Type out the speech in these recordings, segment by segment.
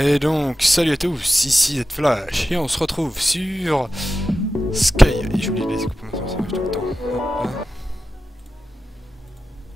Donc salut à tous, ici c'est Flash et on se retrouve sur Sky. Et j'oublie coupements, ça arrive tout le temps. Hop.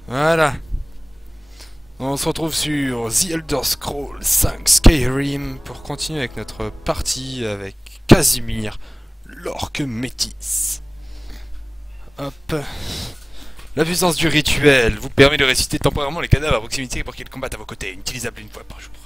Voilà. On se retrouve sur The Elder Scrolls 5 Skyrim pour continuer avec notre partie avec Casimir, l'orque métis. Hop. La puissance du rituel vous permet de réciter temporairement les cadavres à proximité pour qu'ils combattent à vos côtés, utilisable une fois par jour.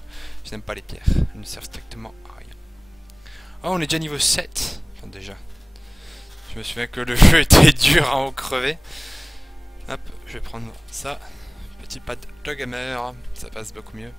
Je n'aime pas les pierres, elles ne servent strictement à rien. Ah, on est déjà niveau 7 Enfin, déjà. Je me souviens que le jeu était dur à en crever. Hop, je vais prendre ça. Petit pad de gamer, ça passe beaucoup mieux.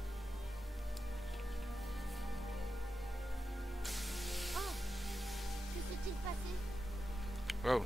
Wow.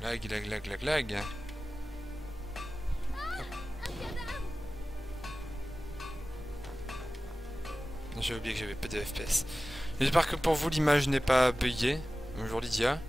Lag, lag, lag, lag, lag. J'ai oublié que j'avais pas de FPS. J'espère que pour vous l'image n'est pas buggée. Bonjour Lydia.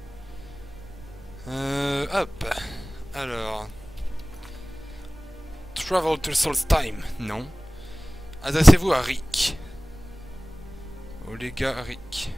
Euh, hop. Alors. Travel to Solstheim. Non. Adressez-vous à Rick. Au les gars Rick.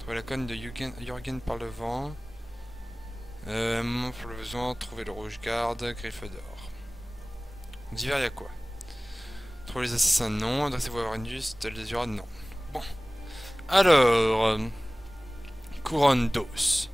Trouvez la conne de Jürgen, par le vent. Euh, pour le besoin, trouver le rouge garde, griffe d'or. Divers, il y a quoi Trouver les assassins, non. Adressez-vous à Varendus, tel des non. Bon. Alors... Euh, couronne d'os.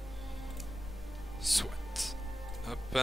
Soit. Hop.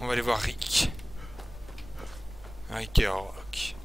On va aller voir Rick. Rick et Rock.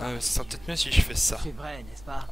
Ah, ça sera peut-être mieux si je fais ça. C'est vrai, n'est-ce pas?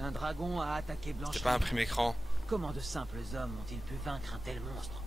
Un dragon a attaqué Blanche. C'est pas un prime écran. Comment de simples hommes ont-ils pu vaincre un tel monstre?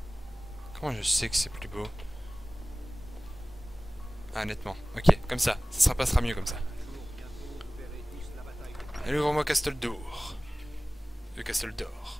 Comment je sais que c'est plus beau Ah, nettement. Ok, comme ça. Ça passera mieux comme ça. Allez, ouvre-moi Castle d'Or. Le Castle d'Or.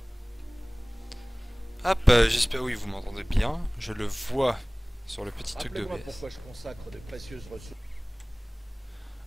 Hop, euh, j'espère, oui, vous m'entendez bien. Je le vois sur le petit truc de pourquoi je consacre de précieuses ressources.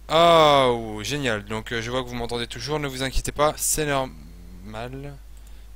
Oh, génial. Donc, euh, je vois que vous m'entendez toujours. Ne vous inquiétez pas, c'est normal.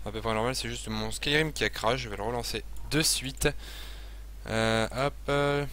À peu près normal, c'est juste mon Skyrim qui a crash. Je vais le relancer de suite. Euh, hop. euh.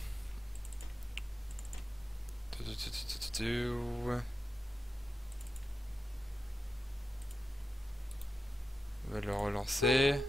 On va le relancer.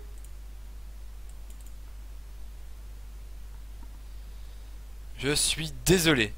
Je suis désolé.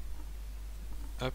Hop.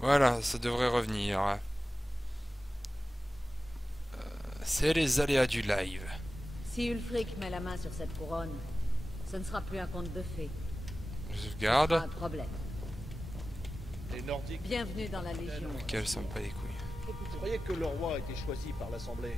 Voilà, ça devrait revenir. Euh, C'est les aléas du live. Si Ulfric met la main sur cette couronne, ce ne sera plus un conte de fées. Je sera un problème. Les Nordiques. Bienvenue dans la Légion. Qu'elles sont pas les couilles. Vous croyez que le roi a été choisi par l'Assemblée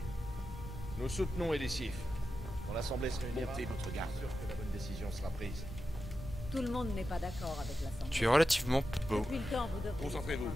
Nous soutenons Elisif. Quand l'Assemblée se réunira, Montez votre garde. sûr que la bonne décision sera prise. Tout le monde n'est pas d'accord avec l'Assemblée. Tu es relativement beau. Concentrez-vous.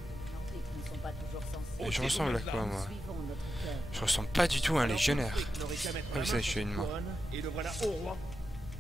Et je ressemble à quoi, moi Suivons notre cœur. Je ressemble pas du tout à un légionnaire. Ah oui, ça, je suis une main. couronne, Et le voilà au roi.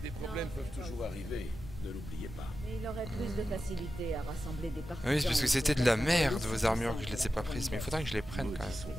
Des problèmes peuvent toujours arriver, ne l'oubliez pas. Mais il aurait plus de facilité à rassembler des partisans. Ah oui, c'est parce que c'était de la merde vos armures que je les ai pas prises. Mais il faudrait que je les prenne quand même.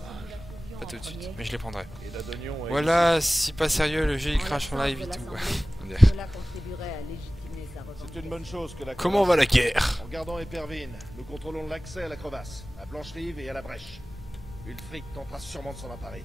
Pas tout de suite, mais je les prendrai. Voilà, si pas sérieux, le jeu il crash en live et tout. C'est une bonne chose que la Comment va la guerre? En gardant Épervine, nous contrôlons l'accès à la crevasse, à Blancherive et à la brèche. Ulfric tentera sûrement de s'en emparer.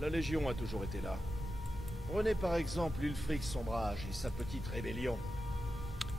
La Légion a toujours été là. Prenez par exemple Ulfric son brage et sa petite rébellion.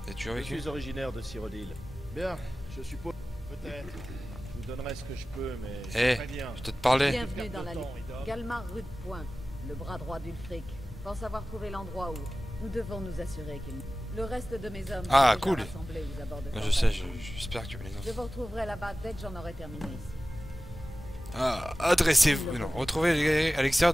T'as toujours Je suis originaire de Cyrodiil. Bien, je suppose. Peut-être. Je vous donnerai ce que je peux, mais Eh, bien. Je te parler. Bienvenue dans la Légion. Galmar Rudepoint, le bras droit d'Ulfric, pense avoir trouvé l'endroit où nous devons nous assurer qu'il... Le reste de mes hommes Ah, cool. rassemblés aux abords de Je sais, je- j'espère que tu me les Je vous retrouverai là-bas dès que j'en aurai terminé ici. Ah, adressez-vous. Non, retrouvez à l'extérieur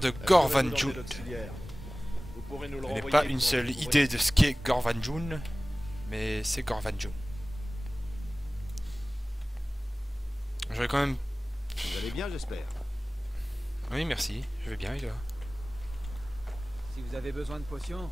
de Gorvanjun. Vous pourrez nous le Ce n'est renvoyer pas une le seule idée de ce qu'est Gorvanjun, mais c'est Gorvanjun. J'aurais quand même... Vous allez bien, j'espère. Oui, merci, je vais bien, et toi? Si vous avez besoin de potions,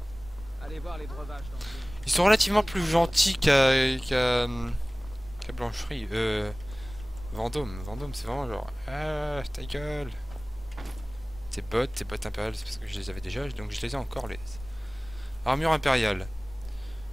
allez voir les breuvages dans le... Ils sont relativement plus gentils qu'à... qu'à... Blancherie. Euh... Vendôme, Vendôme, c'est vraiment genre... Ah, ta gueule Tes bottes, tes bottes impériales, c'est parce que je les avais déjà, donc je les ai encore les. Armure impériale.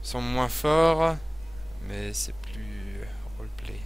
Ils sont moins forts, mais c'est plus roleplay.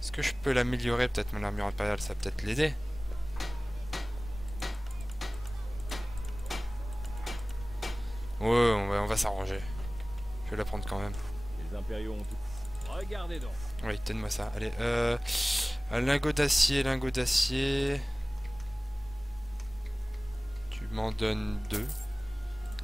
Est-ce que je peux l'améliorer peut-être mon armure impériale, ça va peut-être l'aider? Ouais, on va, on va s'arranger. Je vais la prendre quand même. Les impériaux ont tout. Regardez donc. Oui, donne-moi ça. Allez, euh, un lingot d'acier, lingot d'acier. Tu m'en donnes deux.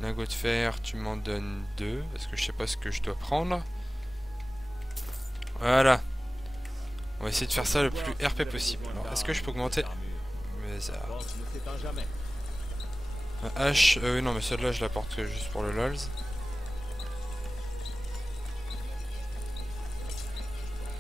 Lingot de fer, tu m'en donnes deux. Parce que je sais pas ce que je dois prendre. Voilà. On va essayer de faire ça le plus RP possible. Alors, est-ce que je peux augmenter? Mais ça... H, euh, oui, non mais celle-là je la porte juste pour le LOLs.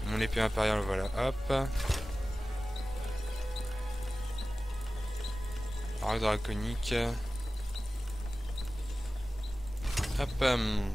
Mon épée impériale, voilà, hop. Arc draconique. Hop. hum.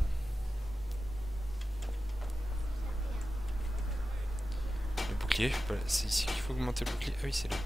Le bouclier, c'est ici qu'il faut augmenter le bouclier. Ah oui, c'est là.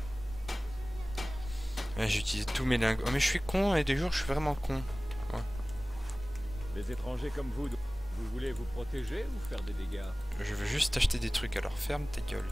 Ouais, J'utilise tous mes lingots. Oh mais je suis con et des jours je suis vraiment con. Les étrangers comme vous, vous voulez vous protéger ou faire des dégâts Je veux juste acheter des trucs alors ferme ta gueule.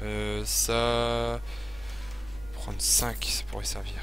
Euh, ça... Prendre 5, ça pourrait servir.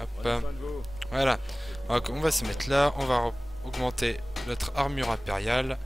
Hop. Voilà. Donc, on va se mettre là? On va augmenter notre armure impériale.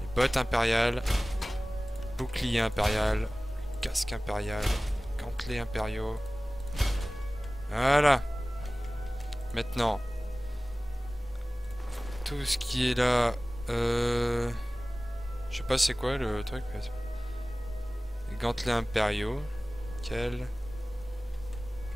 Les bottes impériales. Bouclier impérial. Casque impérial. Gantelets impériaux. Voilà. Maintenant. Tout ce qui est là. Euh... Je sais pas c'est quoi le truc. mais gantelets impériaux. Quel?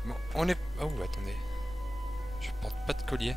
Bon, on est... Oh, attendez. Je porte pas de collier.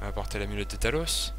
On va porter l'amulette de Talos.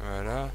Voilà.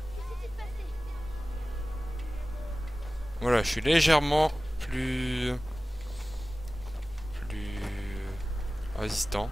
Voilà, je suis légèrement plus... plus... résistant.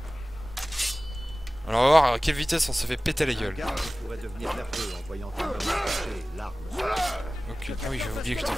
Alors on va voir à quelle vitesse on se fait péter la gueule. Ok. Ah oui, j'ai oublié que je t'en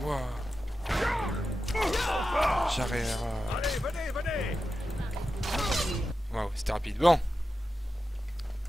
Wow. J'arrive. Venez Waouh, c'était rapide. Bon,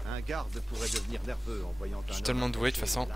Un garde pourrait devenir nerveux en voyant un suis tellement doué, de toute façon.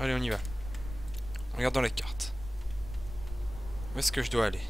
allez, on y va. Regardons la carte. Où est-ce que je dois aller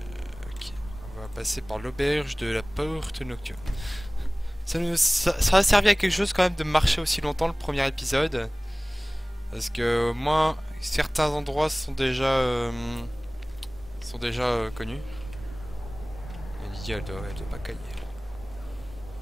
Euh, Ok, on va passer par l'auberge de la porte nocturne. Ça, nous, ça, ça a servi à quelque chose quand même de marcher aussi longtemps le premier épisode. Parce que au moins certains endroits sont déjà euh, sont déjà euh, connus. Lydia elle doit, pas cailler.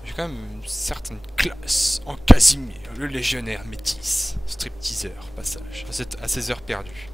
J'ai quand même une certaine classe en Casimir, le légionnaire métis, stripteaseur, passage, à, ses heures perdues.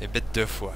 Et bête de foire.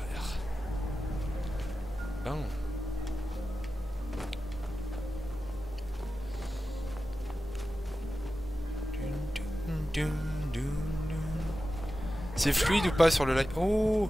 C'est fluide ou pas sur le live? Oh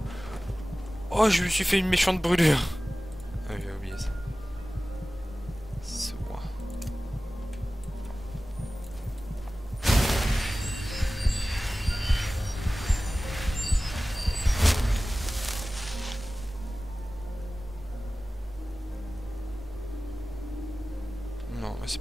Oh, je me suis fait une méchante brûlure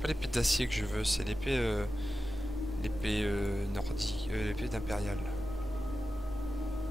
pas l'épée d'acier que je veux, c'est l'épée euh, l'épée euh, nordique, euh, l'épée d'impérial.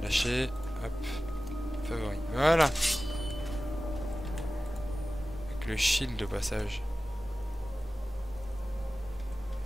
Lâcher, hop, favori. Voilà. Avec le shield au passage.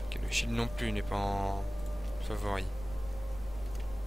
Ok, le shield non plus n'est pas en favori.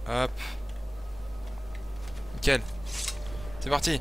Hop. Nickel. C'est parti.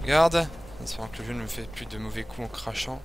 Regarde. En espérant que le jeu ne me fait plus de mauvais coups en crachant.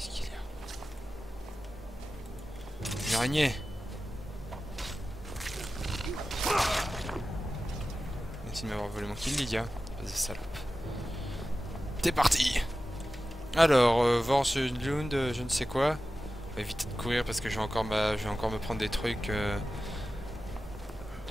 Qu'est-ce qu'il y a Une araignée. Merci de m'avoir volé mon kill. Vas-y, salope. T'es parti Alors, euh, Lund, euh, je ne sais quoi. On va éviter de courir parce que je vais encore, me prendre des trucs. euh,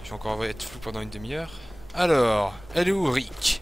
Je vais encore être flou pendant une demi-heure. Alors, elle est où, Rick?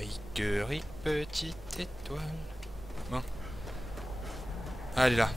Iguerie, petite étoile. Bon. Ah, elle est là.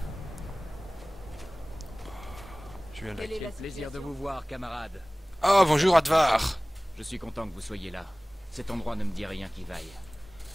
Je viens de la Quelle est la Plaisir de situation vous voir, camarade. Ah, bonjour Advar Je suis content que vous soyez là. Cet endroit ne me dit rien qui vaille.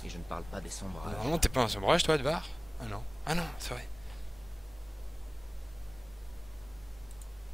Et je ne parle pas des sombrages. Normalement, t'es pas un sombrage, toi, Advar? Ah non. Ah non, c'est vrai.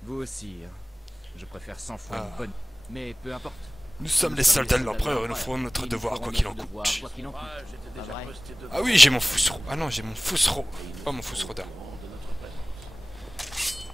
Vous aussi, hein. Je préfère 100 fois Ah. une bonne... Mais peu importe. Nous sommes les soldats de l'empereur et nous ferons notre devoir quoi qu'il en coûte. Ah oui, j'ai mon fousseau. Ah non, j'ai mon fousseau. Pas mon fousseroda. de notre présence.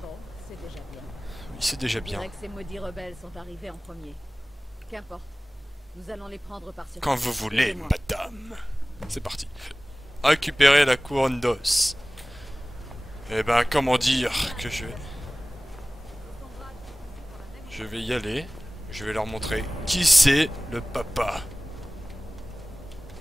Bon, c'est déjà bien. Oui, c'est déjà bien. que ces maudits rebelles sont arrivés en premier. Qu'importe. Nous allons les prendre par surprise. Quand vous voulez, madame. C'est parti. Récupérer la couronne d'os. Eh ben, comment dire que je vais... Je vais y aller. Je vais leur montrer qui c'est le papa.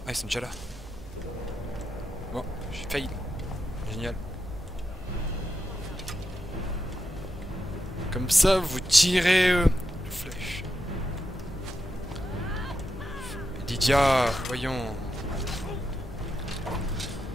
Ah, ils sont déjà là. Bon, j'ai failli. Génial. Comme ça, vous tirez euh, flèche. Lydia, voyons.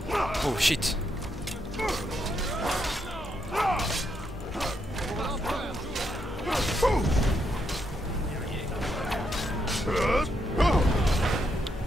Oh shit.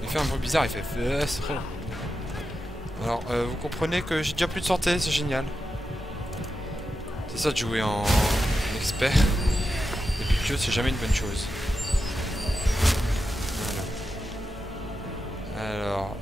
Il fait un bruit bizarre, il fait. Alors, euh, vous comprenez que j'ai déjà plus de santé, c'est génial. C'est ça de jouer en, en expert. Début de jeu, c'est jamais une bonne chose. Voilà. Alors,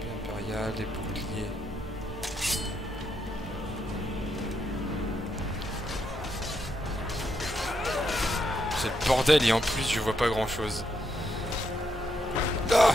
épée impériale, des boucliers. C'est le bordel et en plus je vois pas grand chose. Ah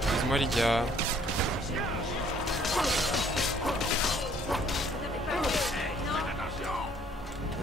Excuse-moi les gars.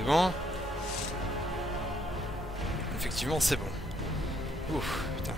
C'est bon Effectivement c'est bon. Ouf, putain,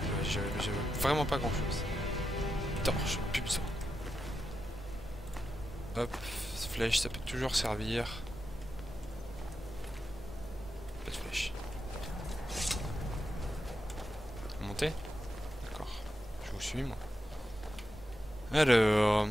vois vraiment pas grand chose. Torche, plus besoin. Hop, flèche, ça peut toujours servir. Pas de flèche. Monter D'accord. Je vous suis, moi. Alors...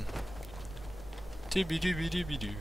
Tibidubidubidu.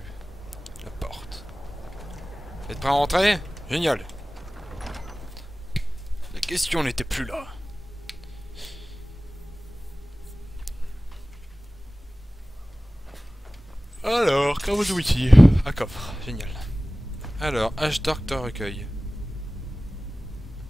La porte. Vous êtes prêts à rentrer Génial. La question n'était plus là. Alors, qu'avons-nous ici Un coffre, génial. Alors, H Dark te recueille.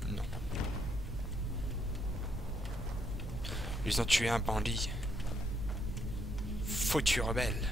Non. Ils ont tué un bandit. Foutu rebelle.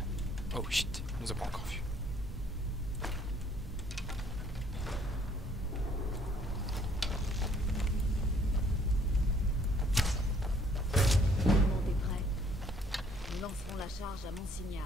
Oh shit, nous a pas encore charge à mon signal.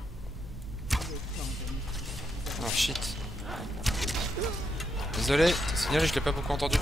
Oh shit. Désolé, ton signal je l'ai pas beaucoup entendu.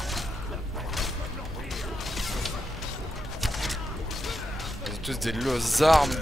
Vous êtes tous des lots armes.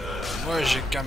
Moi j'ai qu'un.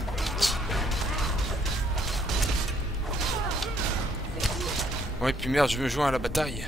Ouais puis merde, je veux jouer à la bataille.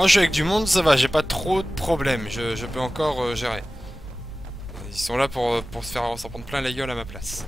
Quand je suis avec du monde, ça va, j'ai pas trop de problèmes. Je, je peux encore euh, gérer. Ils sont là pour, euh, pour se faire s'en prendre plein la gueule à ma place.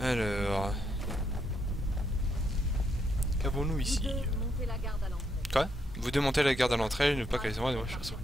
Alors. Qu'avons-nous ici. Quoi? Vous démontez la garde à l'entrée, ne pas qu'elle clé s'ils envoient des suivez-moi.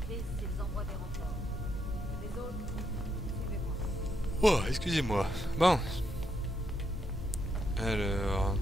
Oh, excusez-moi. Bon. Alors.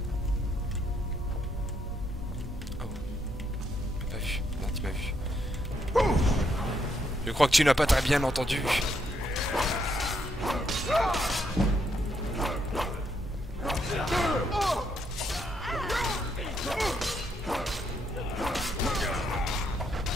Je crois que tu n'as pas très bien entendu.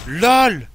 LOL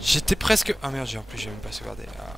J'étais presque... Ah merde, J'ai en plus j'ai même pas sauvegardé. Ah,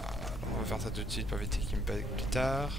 on va faire ça tout de suite pour éviter qu'il me passe plus tard.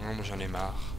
Non, j'en ai marre.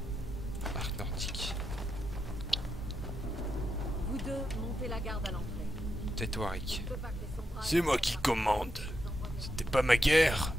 Arc nordique. Vous deux, montez la garde à l'entrée. Rick. Que les sombrages- C'est moi qui commande. C'était pas ma guerre.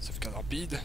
Sauvegarde rapide.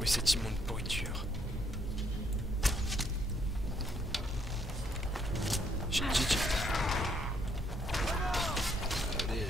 Oui, cette immonde pourriture. Allez.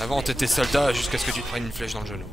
Avant, t'étais soldat jusqu'à ce que tu prennes une flèche dans le genou.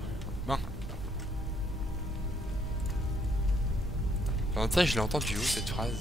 En fait, je l'ai entendu où cette phrase.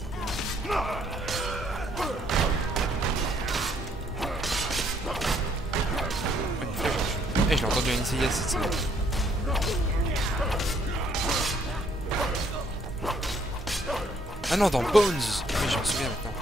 Eh, je l'ai entendu à une CIA cette semaine. Ah non, dans Bones Oui, je souviens maintenant.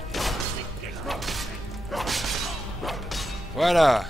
Voilà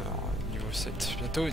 Alors, niveau 7, bientôt.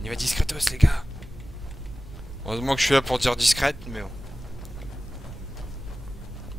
On y va discretos, les gars Heureusement que je suis là pour dire discrète, mais bon.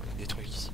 Il y a des trucs ici.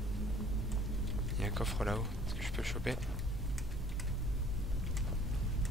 Il y a un coffre là-haut. Est-ce que je peux le choper?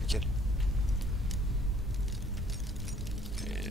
Nickel. Euh,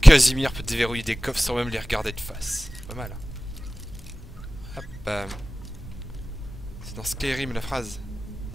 Casimir peut déverrouiller des coffres sans même les regarder de face. Pas mal. hein. Hop. euh, C'est dans Skyrim la phrase.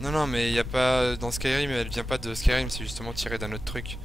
Non, non, mais il n'y a pas. Dans Skyrim, elle vient pas de Skyrim, c'est justement tiré d'un autre truc.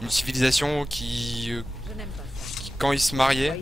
Une civilisation qui. euh, Je n'aime pas ça. qui, quand ils se mariaient,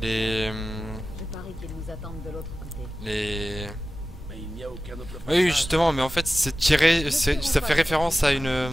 les. qu'ils côté. les. Mais il n'y a aucun autre Oui, justement, mais en fait, c'est tiré. c'est- Ça fait référence à une. euh,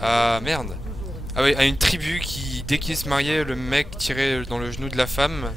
À. Merde. Ah oui, à une tribu qui, dès qu'il se mariait, le mec tirait dans le genou de la femme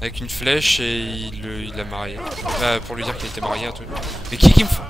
avec une flèche et il l'a marié. Ah, pour lui dire qu'il était marié, un truc. Mais qui qui me fait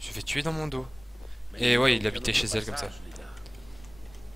Je vais tuer dans mon dos. Et ouais, il habitait chez elle comme ça.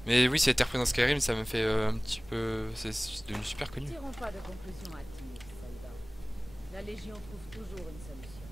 Mais oui, ça a été repris dans Skyrim, ça me fait euh, un petit peu. C'est devenu super connu. La Légion trouve toujours une solution.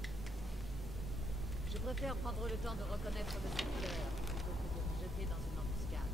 Je préfère prendre le temps de reconnaître le secteur plutôt que de me jeter dans une embuscade.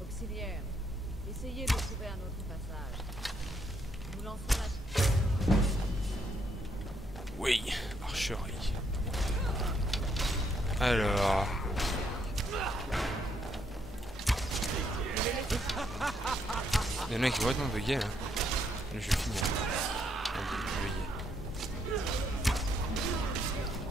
Auxiliaire, essayez de trouver un autre passage. Oui, archerie. Alors. Il y en a qui vont complètement bugué là. Je vais finir.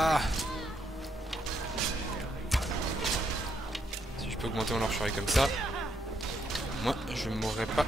Ah Si je peux augmenter mon archerie comme ça, moi je mourrai pas.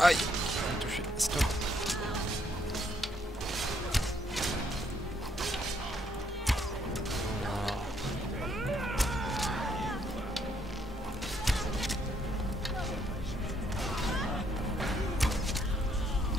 Aïe touché. Stop.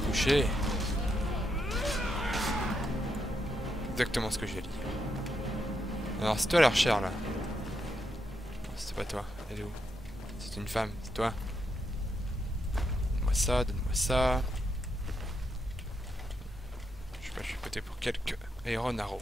Touché. Exactement ce que j'ai dit. Alors c'est toi l'archère là. C'était pas toi. Elle est où? C'est une femme, c'est toi. Donne-moi ça, donne-moi ça. Je sais pas, je suis côté pour quelques Iron Arrow.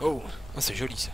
Oh, ah, c'est joli ça.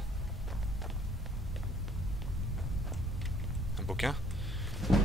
Un bouquin?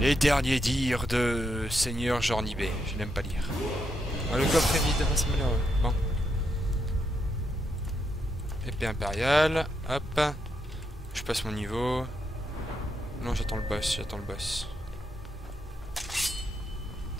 Les derniers dires de Seigneur Jornibé. Je n'aime pas lire. Ah, le coffre est vide, c'est malheureux. Bon. Épée impériale. Hop. Je passe mon niveau. Non, j'attends le boss, j'attends le boss.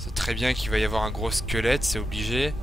C'est très bien qu'il va y avoir un gros squelette, c'est obligé.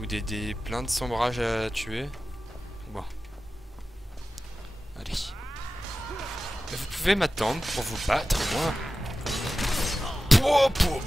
Ou des, des plein de sombrages à tuer. Bon. Allez. Vous pouvez m'attendre pour vous battre, moi. Pouah, pouah.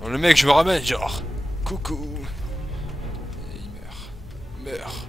Alors, le mec, je me ramène, genre. Coucou. Et il meurt. Meurt.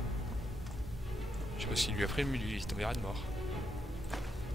Je sais pas s'il lui a pris le milieu, il tombé de mort.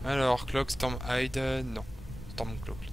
Alors, Cloak, Storm Hide, non. Storm Cloak.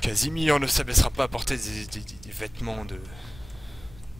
Casimir ne s'abaissera pas à porter des, vêtements de,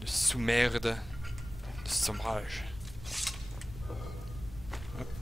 de sous-merde, de sombrage.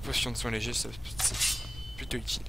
Potion de soins légers, ça- c'est plutôt utile.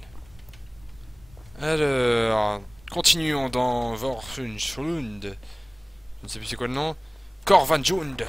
Alors, continuons dans Vorsunschlund. Je ne sais plus c'est quoi le nom. Korvanjund.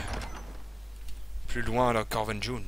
Plus loin, là, Korvanjund.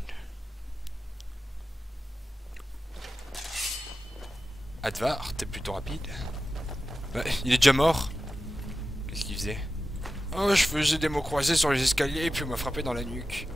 Advar, t'es plutôt rapide. Ouais, il est déjà mort. faisait? Oh, je faisais des mots croisés sur les escaliers et puis on m'a frappé dans la nuque.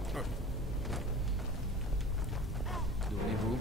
Donnez-vous.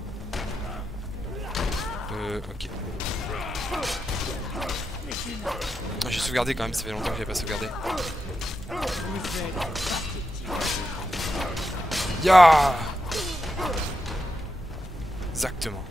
Euh, ok. Ah, J'ai sauvegardé quand même, ça fait longtemps que j'ai pas sauvegardé. Ya Exactement.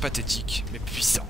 Pathétique, mais puissant.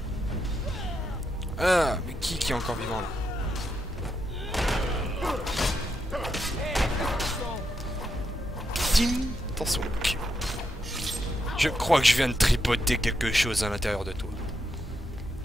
Ah, mais qui qui est encore vivant là Tim Attention. Je crois que je viens de tripoter quelque chose à l'intérieur de toi.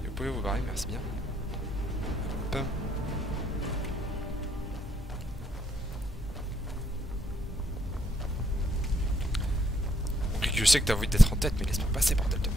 Vous pouvez vous barrer, merci bien. Hop. Je sais que t'as envie d'être en tête, mais laisse-moi passer, bordel de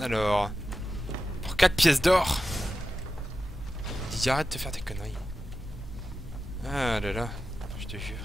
Alors, pour 4 pièces d'or. Dis, arrête de faire des conneries. Ah là là, je te jure.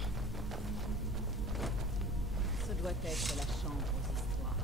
Ce doit être la chambre aux histoires.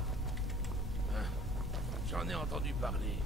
J'en ai entendu parler.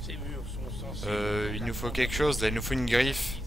Ces murs sont. Euh, il nous faut quelque chose, là, il nous faut une griffe.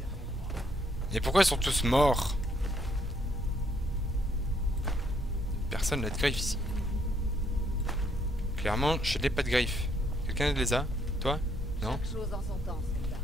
Et pourquoi ils sont tous morts? Personne n'a de griffe ici. Clairement, je n'ai pas de griffe. Quelqu'un les a Toi Non Chaque chose en son temps, soldat.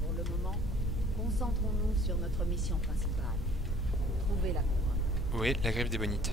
Pour le moment, concentrons-nous sur notre mission principale. Trouver la couronne. Oui, la griffe des bonites.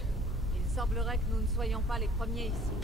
Il semblerait que nous ne soyons pas les premiers ici.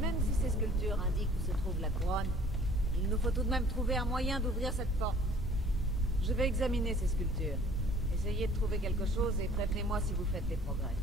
Même si ces sculptures indiquent où se trouve la couronne, il nous faut tout de même trouver un moyen d'ouvrir cette porte. Je vais examiner ces sculptures. Essayez de trouver quelque chose et prévenez-moi si vous faites des progrès.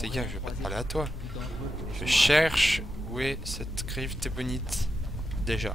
Rien je vais pas te parler à toi. Je cherche où est cette griffe des bonites. Déjà.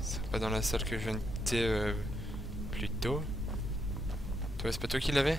C'est pas dans la salle que je viens de quitter euh, plus tôt. Toi, c'est pas toi qui l'avais?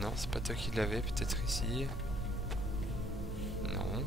Non, c'est pas toi qui l'avais, peut-être ici. Non.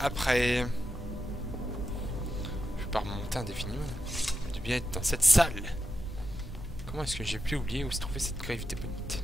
Après. Je vais pas remonter indéfiniment. Je dois bien être dans cette salle. Comment est-ce que j'ai pu oublier où se trouvait cette griffe des bonites?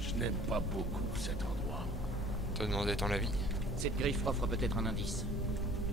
Je n'aime pas beaucoup cet endroit. Te demander ton avis. Cette griffe offre peut-être un indice.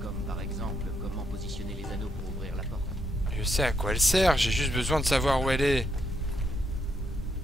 Comme par exemple, comment positionner les anneaux pour ouvrir la porte. Je sais à quoi elle sert, j'ai juste besoin de savoir où elle est.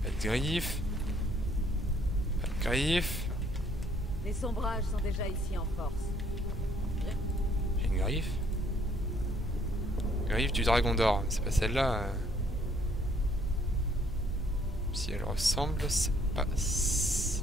Pas de griffe. Griffe. Les sombrages sont déjà ici en force. J'ai une griffe. Griffe du dragon d'or, c'est pas celle-là. euh. Si elle ressemble, c'est pas. C'est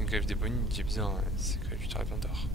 une griffe des bonites, j'ai besoin. ouais, C'est une griffe du dragon d'or.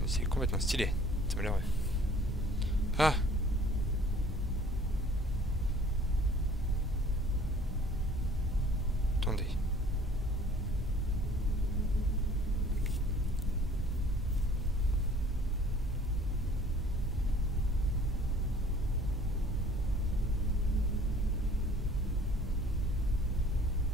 Mais C'est complètement stylé. Ça m'a l'air. ouais. Ah Attendez.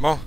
Bon,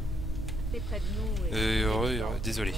nous et... euh, désolé.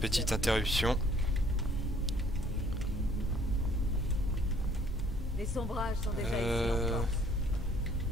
Petite interruption. Les sombrages sont déjà Euh. ici en force.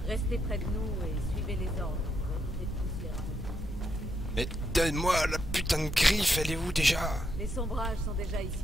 Restez près de nous et suivez les ordres pour éviter de. Mais donne-moi la putain de griffe, elle est où déjà? Les sombrages sont déjà ici.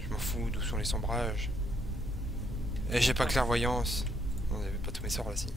Je m'en fous, d'où sont les sombrages Et j'ai pas clairvoyance. On avait pas tous mes sorts là, si.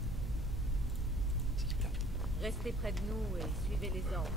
Restez près de nous et suivez les ordres.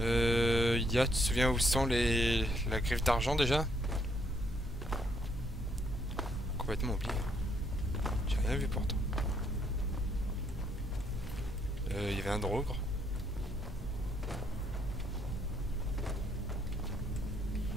Euh, Ida, tu te souviens où sont les la griffe d'argent déjà? Complètement oublié. J'ai rien vu pourtant. Euh, il y avait un drogre.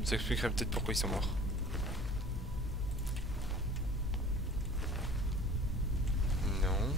Ça expliquerait peut-être pourquoi ils sont morts. Non.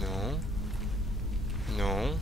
Non. Non.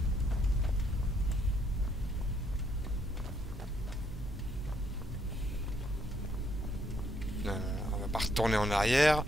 Non, non, non, on va pas retourner en arrière.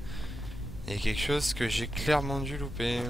Il y a quelque chose que j'ai clairement dû louper.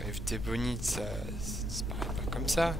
FT Bonite, ça, ça disparaît pas comme ça.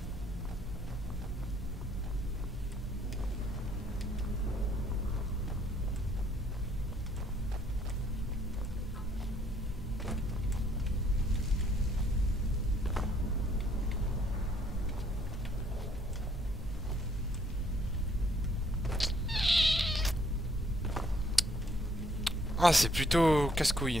Ah, c'est plutôt casse-couille.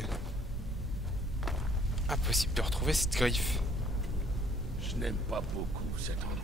Impossible de retrouver cette griffe. Je n'aime pas beaucoup cet endroit.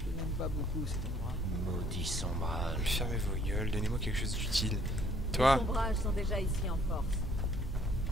Je n'aime pas beaucoup cet endroit. Maudit sombrage. Fermez vos gueules, donnez-moi quelque chose d'utile. Les Toi sombrages sont déjà ici en force.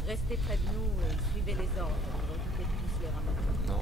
Restez près de nous et suivez les ordres. Les. Non.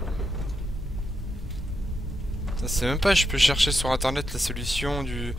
Ça c'est même pas, je peux chercher sur internet la solution du,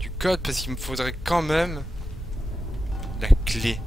du code parce qu'il me faudrait quand même la clé.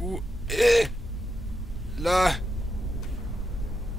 Où est la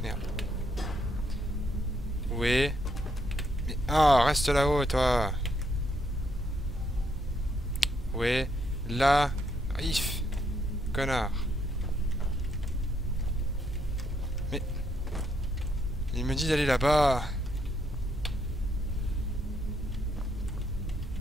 Merde. Où est Mais ah, reste là-haut toi. Où est la If Connard. Mais... Il me dit d'aller là-bas.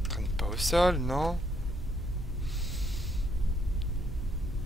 Traîne pas au sol, non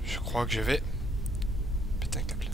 Je crois que je vais... Un câble.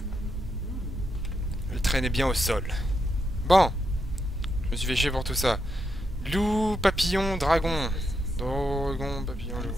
Elle traînait bien au sol. Bon. Je me suis fait chier pour tout ça. Loup, papillon, dragon. Dragon, papillon, loup.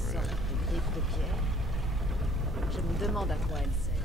Je me demande à quoi elle sert.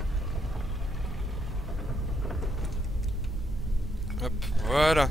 Hop, voilà.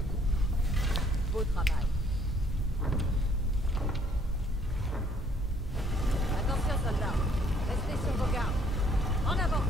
Beau travail. Attention, soldats. Restez sur vos gardes. En avant.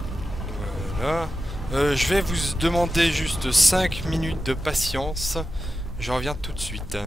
Voilà. Euh, je vais vous demander juste 5 minutes de patience. Je reviens tout de suite.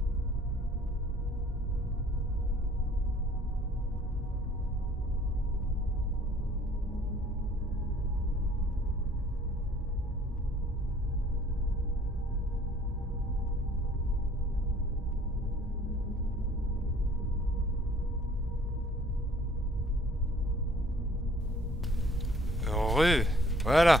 Voilà.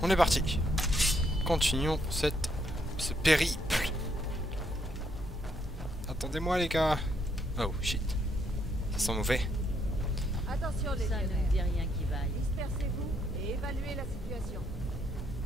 On est parti. Continuons cette, ce périple. Attendez-moi, les gars. Oh, shit. Ça sent mauvais. Attention, les Ça ne dit rien qui vaille. Dispersez-vous et évaluez la situation.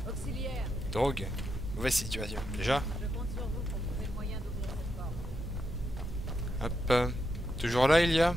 Auxiliaire. Drogue. Mauvaise situation. Déjà Je compte sur vous pour trouver le moyen d'ouvrir cette porte. Hop. Toujours là, il y a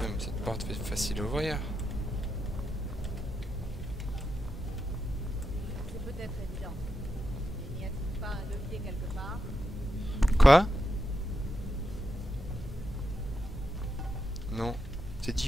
Même cette porte fait facile à ouvrir.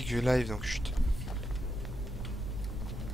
Que live, donc chut.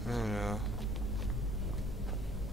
Alors.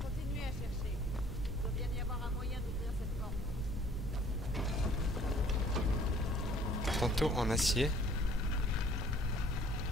Continuez à chercher. Il doit bien y avoir un moyen d'ouvrir cette porte. Tantôt en acier.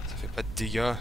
Ça fait pas de dégâts.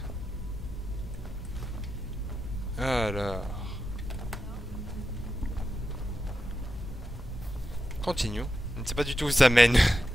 Alors. Continuons. Je ne sais pas du tout où ça mène.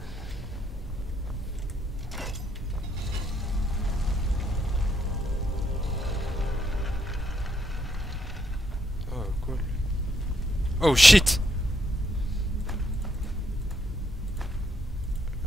Oh shit!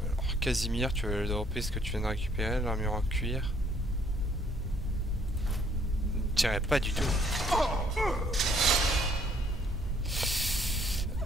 Alors, Casimir, tu vas dropper ce que tu viens de récupérer, l'armure en cuir. Je dirais pas du tout.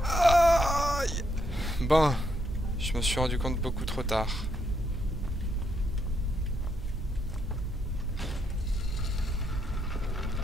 Aïe. Bon, je me suis rendu compte beaucoup trop tard.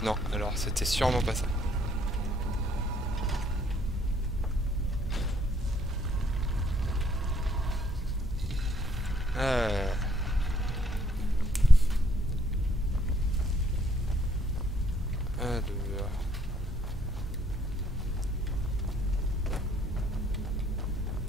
Non, alors c'était sûrement pas ça. Euh. Alors.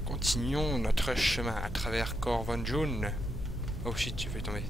Continuons notre chemin à travers Corvan Jaune. Oh shit, tu fais tomber.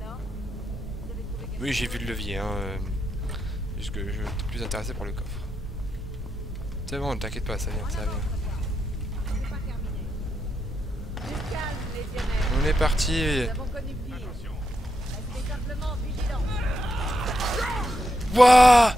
Alors Oui, j'ai vu le levier, hein. euh, que je suis plus intéressé par le coffre. C'est bon, t'inquiète pas, ça vient, ça vient. On est parti. Wouah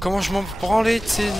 Comment je m'en branlais, tu sais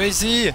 Reviens ici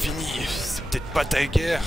Fini, c'est peut-être pas ta guerre,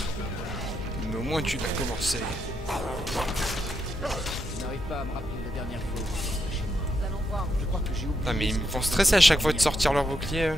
mais au moins tu l'as commencé. N'arrive pas à me rappeler la dernière fois. Ah mais ils me font stresser à chaque fois de sortir leur bouclier. eux.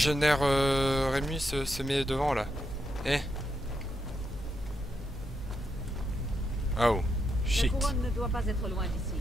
Légionnaire euh, Rémus se, se met devant là Eh Oh, La shit. couronne ne doit pas être loin d'ici.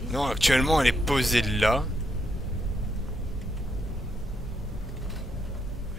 D'ici, Non, actuellement elle est posée là.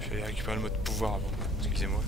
Je vais aller récupérer le mot de pouvoir avant. Excusez-moi.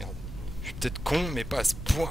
Merde. Je suis peut-être con, mais pas à ce point.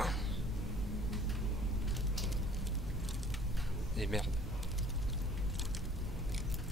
Et merde.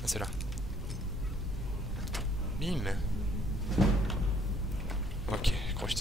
Ah, c'est là. Bim.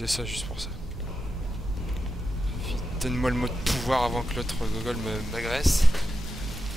C'était ça juste pour ça. Donne-moi le mot de pouvoir avant que l'autre gogol me m'agresse.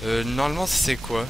Euh, normalement, c'est quoi?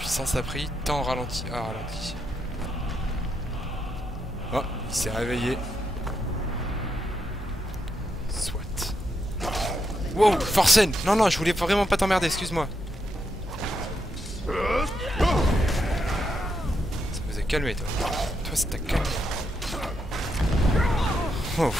Puissance appris, temps ralenti. Ah, ralenti. Oh, il s'est réveillé. Soit. Wow, Forsen Non, non, je voulais vraiment pas t'emmerder, excuse-moi. Ça vous a calmé, toi. Toi, c'est ta calme. Oh.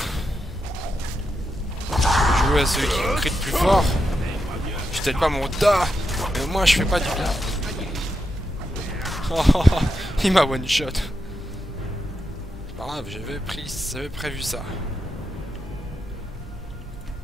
Jouer à celui qui crie le plus fort. Je t'aide pas mon tas, mais au moins je fais pas du bien. Oh, oh, oh, il m'a one shot. Pas grave, j'avais pris, j'avais prévu ça.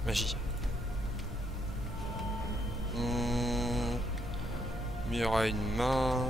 Magie. Hmm. Il y aura une main.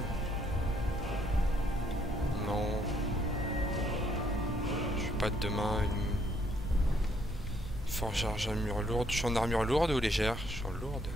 Non. Je suis pas de deux mains. Une... Forgeage armure lourde. Je suis en armure lourde ou légère? Je suis en lourde.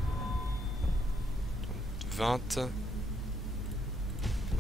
20.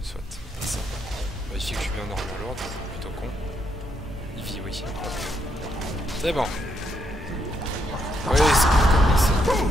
Soit. Ça. Vérifier que je suis bien en armure lourde. c'est Plutôt con. Il vit, oui. C'est bon. Oui, c'est bon.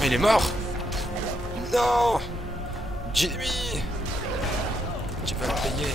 Mais il est mort Non Jimmy Payer.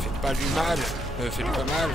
Fais pas lui mal. Euh, Fais-lui pas mal.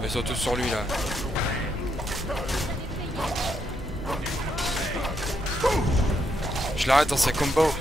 Mais surtout sur lui là. Je l'arrête dans sa combo.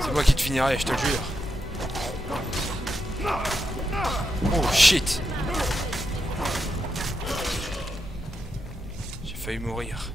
C'est moi qui te finirai, je te jure. Oh shit J'ai failli mourir.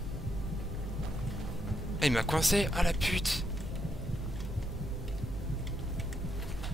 Ah, il m'a coincé Ah la pute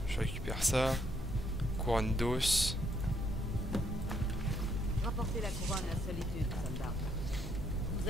Je récupère ça. Couronne d'os.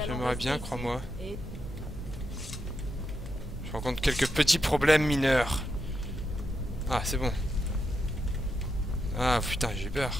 J'aimerais bien, crois-moi. Je rencontre quelques petits problèmes mineurs. Ah, c'est bon. Ah, putain, j'ai peur.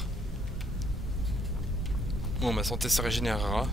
Bon, ma santé se régénérera.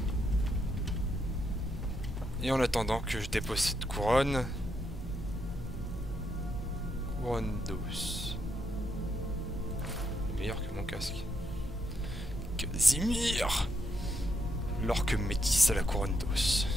Et en attendant que je dépose cette couronne... Couronne d'os. Meilleur que mon casque. Casimir L'orque métisse à la couronne d'os.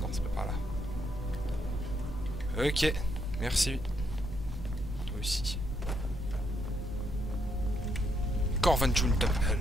Non, c'est pas par là. Ok, merci. Toi aussi. Corvan Temple.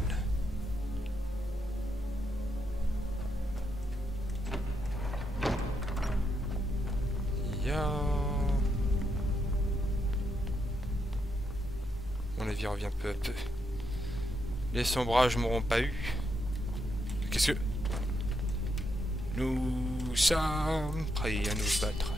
Mon avis revient peu à peu. Les sombrages m'auront pas eu. Qu'est-ce que... Nous sommes prêts à nous battre?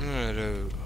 Alors...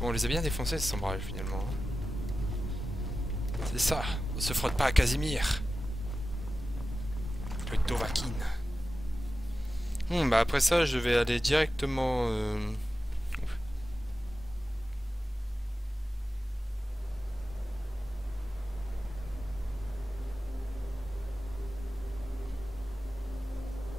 Bon, on les a bien défoncés, ces sombrages, finalement. hein. C'est ça, on se frotte pas à Casimir. Le Dovahkiin. Bon, bah après ça, je vais aller directement... euh,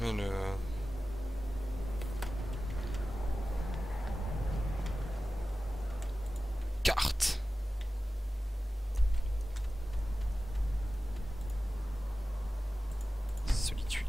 Alors... Carte. Solitude.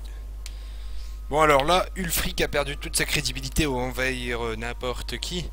Bon alors là, Ulfric a perdu toute sa crédibilité au envahir euh, n'importe qui,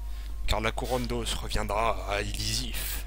car la couronne d'os reviendra à Ilisif.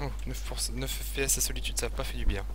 Oh, 9%, 9 FPS à solitude, ça a pas fait du bien.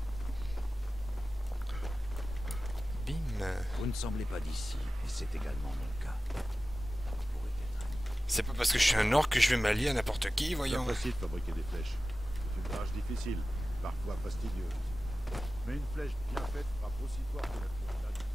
Bim. Vous ne semblez pas d'ici, et c'est également mon cas. Vous pourrez être un C'est pas parce que je suis un orc que je vais m'allier à n'importe qui, voyons. pas facile de fabriquer des flèches. C'est une tâche difficile, parfois fastidieuse. Mais une flèche bien faite frappe aussi fort que la flèche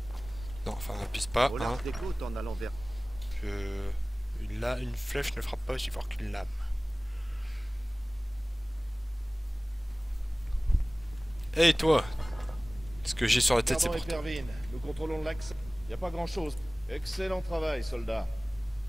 Non, enfin, n'abuse pas, hein. large des côtes en allant vers... Je... Une, flèche ne frappe pas aussi fort qu'une lame. Hey toi Ce que j'ai sur la tête, c'est Pardon, pour toi. Hypervine, nous contrôlons l'accès. Il n'y a pas grand-chose. Excellent travail, soldat.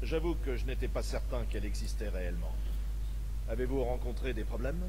J'avoue que je n'étais pas certain qu'elle existait réellement. Avez-vous rencontré des problèmes?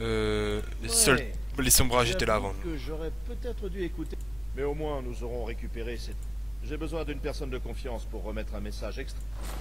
Euh... Les, Ouais. seuls... les sombrages étaient là avant. j'aurais peut-être dû écouter. Mais au moins, nous aurons récupéré cette... J'ai besoin d'une personne de confiance pour remettre un message extra.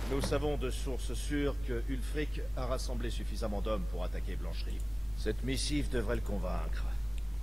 Nous savons de sources sûres que Ulfric a rassemblé suffisamment d'hommes pour attaquer Blancherie. Cette missive devrait le convaincre.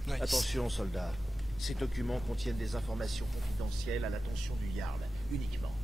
Nice. Attention, soldats. Ces documents contiennent des informations confidentielles à l'attention du Jarl, uniquement.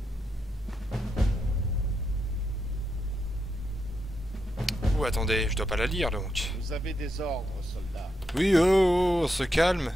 Ouh, attendez, je dois pas la lire donc. Vous avez des ordres, soldats. Oui, oh, oh, on se calme.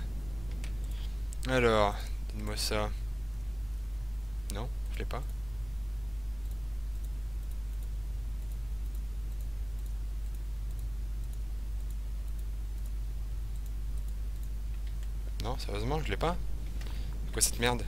Alors, dites-moi ça. Non, je l'ai pas. Non, sérieusement, je l'ai pas. C'est quoi cette merde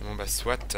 Bon bah soit.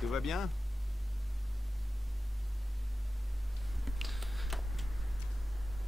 Tout va bien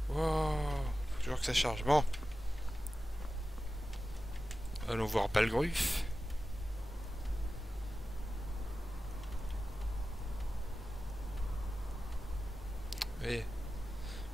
Wow, faut toujours que ça charge. Bon. Allons voir Balgruf.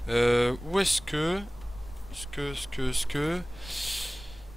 Euh, où est-ce que ce que ce que ce que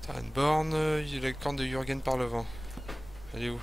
Tarenborn, la corne de Jürgen par le vent. Elle est où?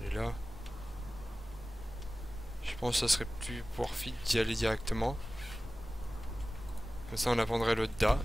Elle est là. Je pense que ça serait plus pour fit d'y aller directement. Comme ça on apprendrait le DA.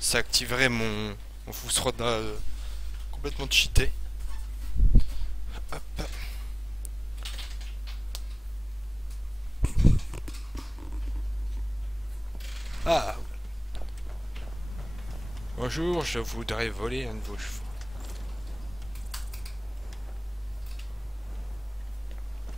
Ça activerait mon, mon euh, complètement cheaté. Hop. Ah Bonjour, je voudrais voler un de vos chevaux.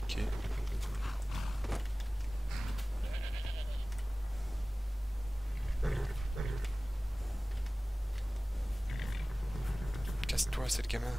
Ok. Casse-toi, c'est le gamin.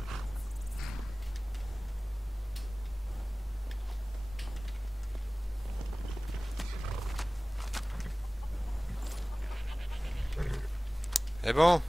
Eh bon?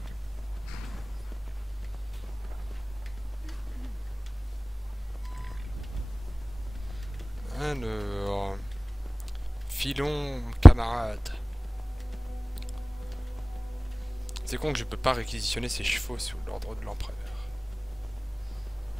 Alors... Filon, camarade. C'est con que je peux pas réquisitionner ces chevaux sous l'ordre de l'empereur.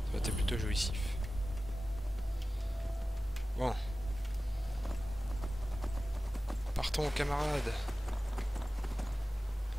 Ça aurait été plutôt jouissif. Bon. Partons, camarade.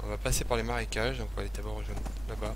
On va passer par les marécages, donc on va aller d'abord rejoindre là-bas.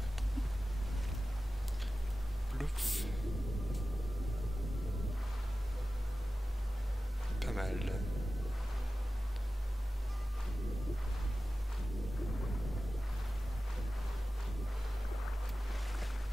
Pas mal.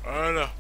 Voilà.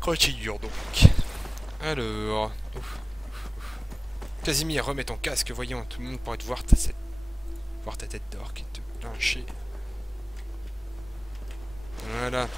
Continuons donc. Alors. Ouf, ouf, ouf. Casimir, remets ton casque, voyons, tout le monde pourrait te voir voir ta tête d'or qui te lyncher. Voilà.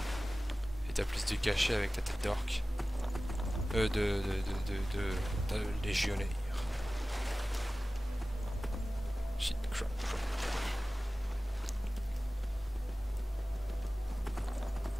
Et t'as plus de cachet avec ta tête d'orque. Euh, de, de, de, de, de, de légionnaire. Shit, crap, crap.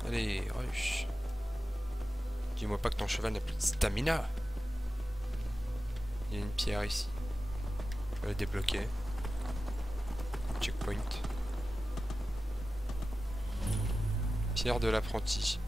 Allez, rush. Dis-moi pas que ton cheval n'a plus de stamina. Il y a une pierre ici. Je vais la débloquer. Checkpoint. Pierre de l'apprenti.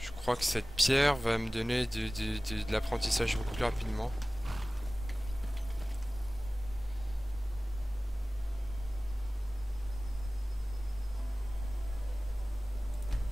Je crois que cette pierre va me donner de, l'apprentissage beaucoup plus rapidement.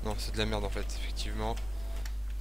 Non, c'est de la merde en fait, effectivement.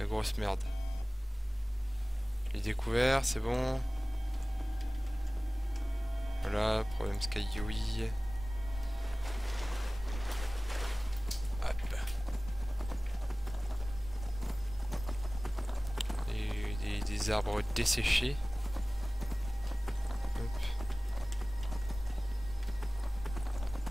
La grosse merde. Les découvert, c'est bon. Problème Skyui. Hop. Et des arbres desséchés.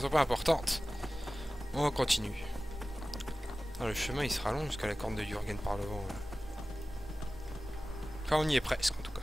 C'est pas importante. On continue. Ah, le chemin il sera long jusqu'à la corne de Jürgen par le vent. Enfin, on y est presque en tout cas.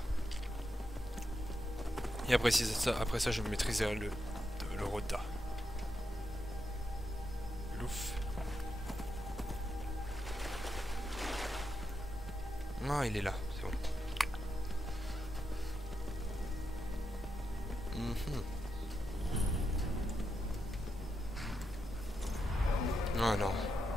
Et après ça, après ça je maîtriserai le,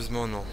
Alors sérieusement non.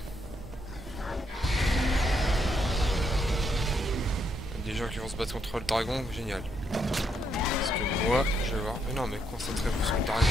Des gens qui vont se battre contre le dragon, génial. Parce que moi, je vais voir. Mais non, mais concentrez-vous sur le dragon.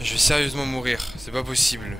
Je vais sérieusement mourir, c'est pas possible.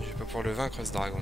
Je vais pas pouvoir le vaincre ce dragon.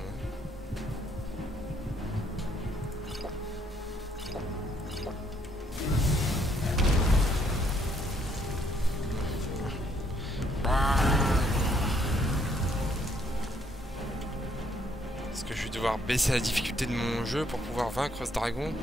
Devoir baisser la difficulté de mon jeu pour pouvoir vaincre ce dragon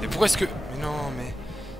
Mais pourquoi est-ce que... Mais non, mais...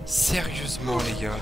Sérieusement, les gars.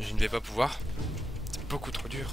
Je ne vais pas pouvoir. C'est beaucoup trop dur.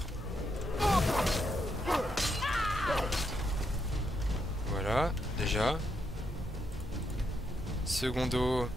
Voilà, déjà. Secondo,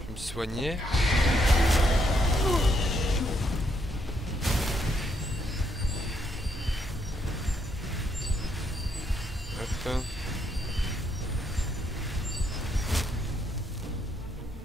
je vais me soigner.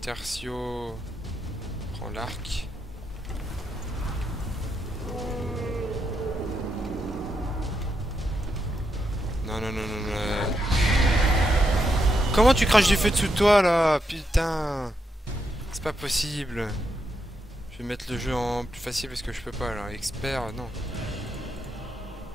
Tertio prend l'arc. Non, non, non, non, non. Comment tu craches du feu dessous de toi là? Putain C'est pas possible. Je vais mettre le jeu en plus facile parce que je peux pas là. Expert, non.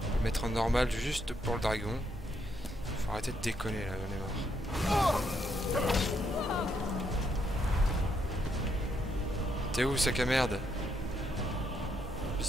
Je vais mettre en normal juste pour le dragon. Faut arrêter de déconner là, j'en ai marre. T'es où sac à merde?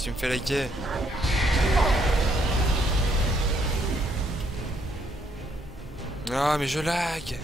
Tu me fais liker? Ah mais je lag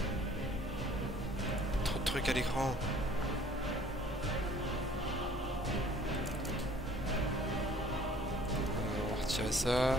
Trop de trucs à l'écran. Ça.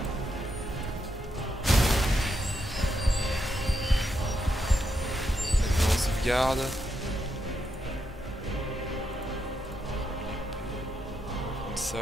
On sauvegarde. Comme ça.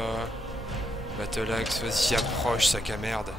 Battle Axe, vas-y approche sac à merde.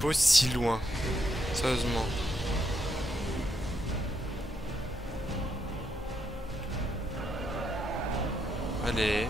Poses si loin Sérieusement. Allez.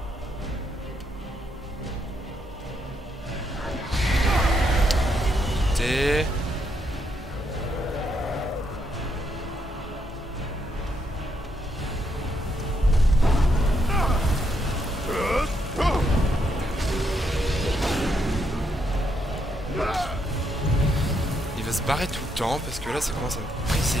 Là ça commence à me briser.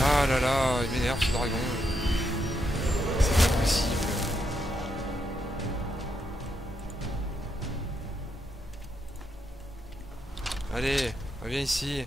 Ah là là, il m'énerve ce dragon. C'est pas possible. Allez, reviens ici.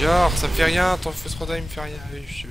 Genre, ça me fait rien, ton feu Roda il me fait rien. Je.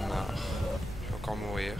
Marre. Je vais encore mourir.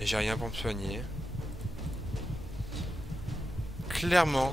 Et j'ai rien pour me soigner. Clairement,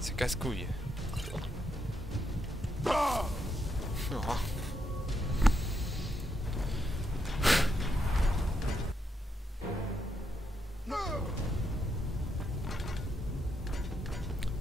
c'est casse-couille. Oh.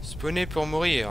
Spawner pour mourir.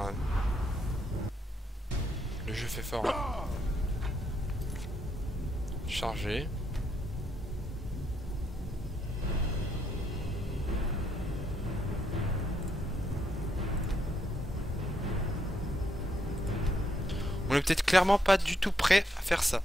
Le jeu fait fort. On est peut-être clairement pas du tout prêt à faire ça.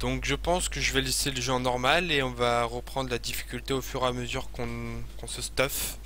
Donc je pense que je vais laisser le jeu en normal et on va reprendre la difficulté au fur et à mesure qu'on qu'on se stuff.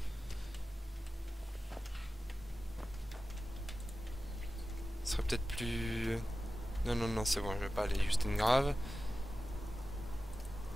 Ce serait peut-être plus... Non, non, non, c'est bon, je vais pas aller juste une grave.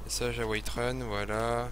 Message à Whiterun, voilà.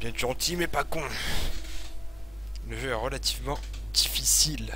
Bien gentil, mais pas con. Le jeu est relativement difficile.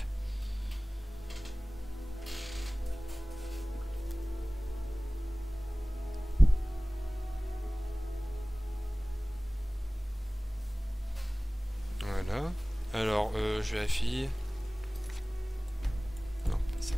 Non, pas ça.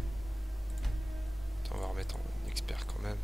Attends, on va remettre en expert quand même.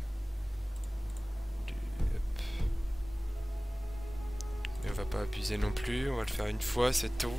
Et on va pas abuser non plus, on va le faire une fois, c'est tout.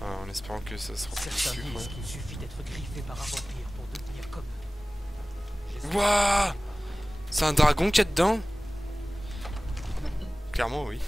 En espérant que ça sera plus Certains dessus, quoi. disent qu'il suffit d'être griffé par un vampire pour devenir comme eux. J'espère- Wouah C'est un dragon qu'il y a dedans? Clairement, oui.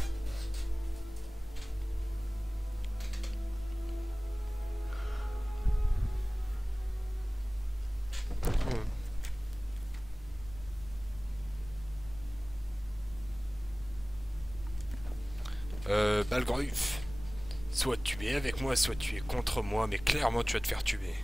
Soit tu es avec moi, soit tu es contre moi, mais clairement tu vas te faire tuer.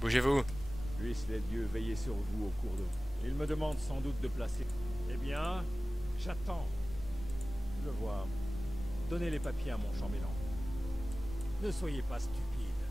Bougez-vous. Puissent les dieux veiller sur vous au cours de... Il me demande sans doute de placer... Eh bien, j'attends. Je vois. Donnez les papiers à mon chambellan. Ne soyez pas stupide.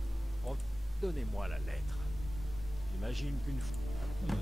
Oh, Donnez-moi la lettre. J'imagine qu'une fois...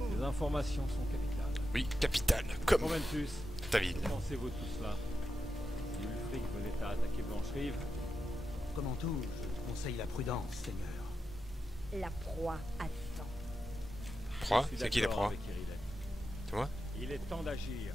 Les informations sont capitales. Oui, capitale, comme Proventus, ta ville. pensez-vous de tout cela? Si Ulfric venait à attaquer Blancherive, Comment tout, je conseille la prudence, Seigneur? La proie attend. Proie C'est qui la proie. C'est moi? Il est temps d'agir.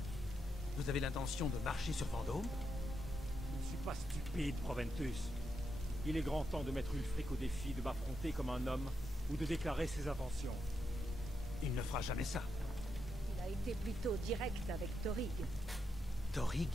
Vous avez l'intention de marcher sur Vendôme? Je ne suis pas stupide, Proventus. Il est grand temps de mettre Ulfric au défi de m'affronter comme un homme ou de déclarer ses intentions. Il ne fera jamais ça. Il a été plutôt direct avec Torig. Torig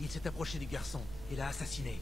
Il s'est approché du garçon et l'a assassiné.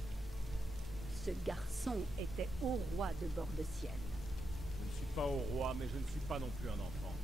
Ce garçon était haut roi de bord de ciel. Je ne suis pas au roi, mais je ne suis pas non plus un enfant.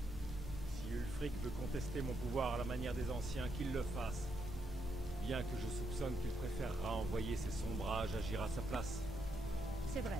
Si Ulfric veut contester mon pouvoir à la manière des anciens, qu'il le fasse. Bien que je soupçonne qu'il préférera envoyer ses sombrages agir à sa place. C'est vrai.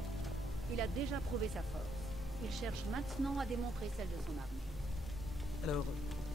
Il a déjà prouvé sa force. Il cherche maintenant à démontrer celle de son armée. Alors,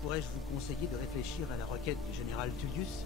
pourrais-je vous conseiller de réfléchir à la requête du général Tullius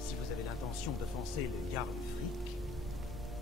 Si vous avez l'intention d'offenser le Jarl Frick,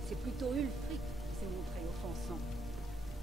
C'est plutôt Ulfric qui s'est montré offensant.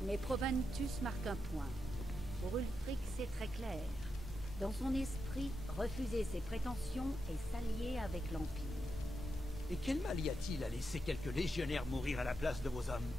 Mais Provantus marque un point. Pour Ulfric, c'est très clair. Dans son esprit, refuser ses prétentions et s'allier avec l'Empire. et quel mal y a-t-il à laisser quelques légionnaires mourir à la place de vos hommes?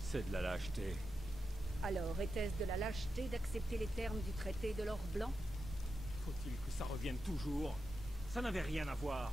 C'est de la lâcheté. Alors, était-ce de la lâcheté d'accepter les termes du traité de l'or blanc Faut-il que ça revienne toujours? Ça n'avait rien à voir.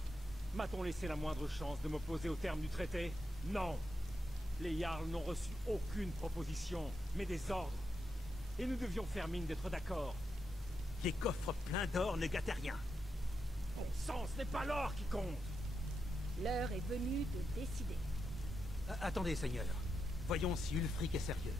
M'a-t-on laissé la moindre chance de m'opposer au terme du traité? Non Les Jarls n'ont reçu aucune proposition, mais des ordres. Et nous devions faire mine d'être d'accord. Les coffres pleins d'or ne gâtaient rien. Bon sang, ce n'est pas l'or qui compte L'heure est venue de décider. A- attendez, Seigneur. Voyons si Ulfric est sérieux.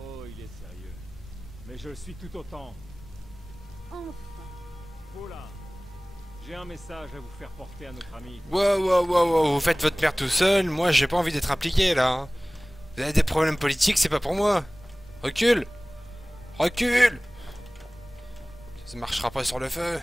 Oh, il est sérieux. Mais je le suis tout autant. Enfin, Oh là J'ai un message à vous faire porter à notre ami. Wow, wow, wow, wow, vous faites votre mère tout seul, moi j'ai pas envie d'être impliqué là. hein. Vous avez des problèmes politiques, c'est pas pour moi. Recule Recule Ça marchera pas sur le feu.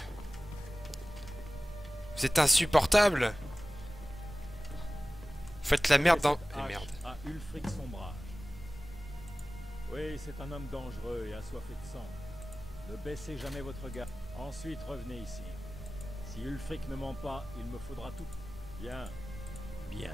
Vous êtes insupportable Vous faites la merde dans... Eh, merde. Oui, c'est un homme dangereux et assoiffé de sang. Ne baissez jamais votre regard. Ensuite, revenez ici. Si Ulfric ne ment pas, il me faudra tout. Bien. Bien.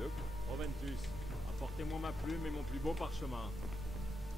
Donc, Proventus, apportez-moi ma plume et mon plus beau parchemin.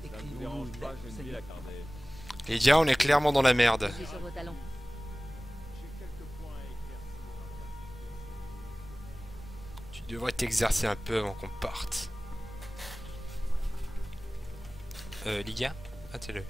Ça ne vous dérange pas, lettre, j'ai une ville Seigneur. à garder. Lydia, on est clairement dans la merde. sur vos talons. Tu devrais t'exercer un peu avant qu'on parte. Euh, Lydia Ah, t'es le.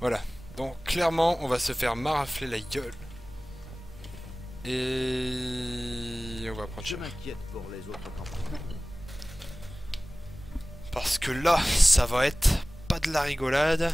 Voilà. Donc, clairement, on va se faire marafler la gueule. Et... On va prendre Je m'inquiète pour les autres campagnes. Parce que là, ça va être pas de la rigolade.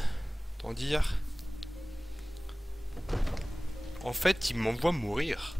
Tant dire. En fait, il m'envoie mourir.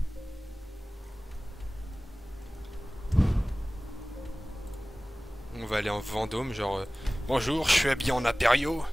On va aller en Vendôme, genre... Bonjour, je suis habillé en impériaux.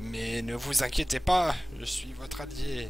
Mais ne vous inquiétez pas, je suis votre allié.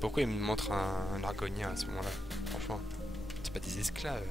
Pourquoi il me montre un, un argonien à ce moment-là? Franchement, c'est pas des esclaves.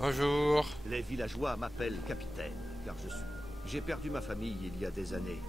Bonjour. Les villageois m'appellent capitaine, car je suis. J'ai perdu ma famille il y a des années.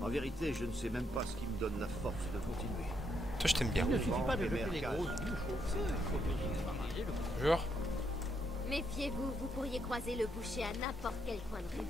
En vérité, je ne sais même pas ce qui me donne la force de continuer. Toi, je t'aime bien. Il ne suffit pas de jeter les grosses Bonjour. Méfiez-vous, vous pourriez croiser le boucher à n'importe quel coin de rue.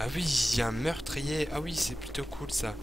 Ah oui, il y a un meurtrier. Ah oui, c'est plutôt cool ça.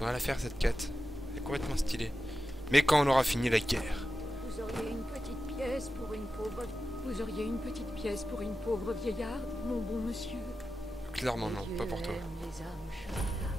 On va la faire cette quête. Elle est complètement stylée. Mais quand on aura fini la guerre. Vous auriez une petite pièce pour une pauvre... Vous auriez une petite pièce pour une pauvre vieillarde, mon bon monsieur. Clairement non, pas pour toi. les.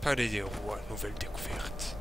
Palais des rois, nouvelle découverte.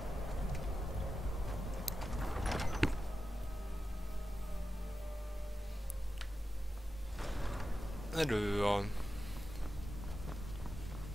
Alors.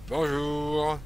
Bonjour.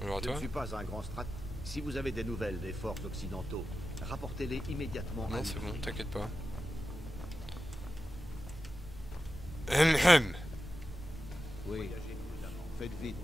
Bonjour à Je ne toi. suis pas un grand strat. Si vous avez des nouvelles des forts occidentaux, rapportez-les immédiatement Non, c'est bon, t'inquiète pas. Hum hum. Oui. Faites vite.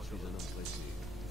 Je suis un homme pressé.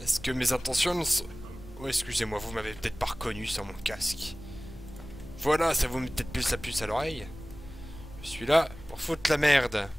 Est-ce que mes intentions sont... Oh, excusez-moi, vous m'avez peut-être pas reconnu sans mon casque. Voilà, ça vous met peut-être plus la puce à l'oreille. Je suis là pour foutre la merde.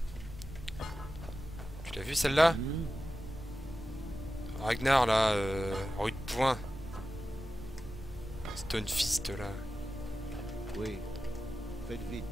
Tu l'as vu celle-là Hmm Ragnar, là, euh, rue de poing. Stonefist, là. Oui. Faites vite.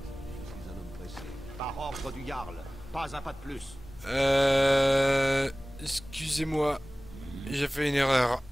Je suis un homme pressé. Par ordre du Jarl. Pas un pas de plus. Euh... Excusez-moi. J'ai fait une erreur.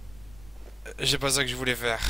J'ai pas ça que je voulais faire.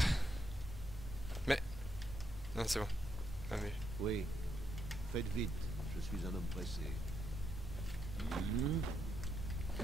Mais... Non, c'est bon. Ah, mais... Oui. Faites vite. Je suis un homme pressé.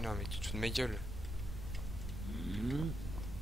Non, mais tu te fous de ma gueule.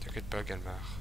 T'inquiète pas, Galmar.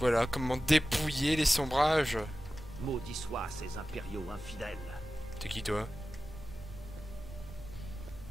Voilà comment dépouiller les sombrages. Maudit soient ces impériaux infidèles. T'es qui toi?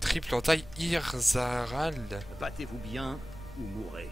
Triple entaille Irzarald. Battez-vous bien ou mourrez.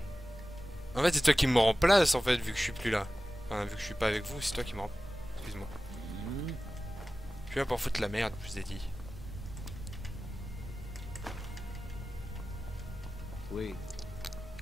En fait, c'est toi qui me remplace en fait, vu que je suis plus là. Enfin, vu que je suis pas avec vous, c'est toi qui me remplace. Excuse-moi. Hmm Je suis là pour foutre la merde, je vous ai dit. Oui.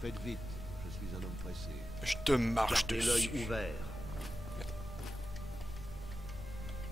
Faites vite. Je suis un homme pressé. Je te marche Gardez l'œil dessus. ouvert.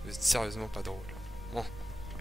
Vous êtes sérieusement pas drôle. Bon.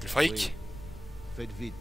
Le fric Oui. Faites vite.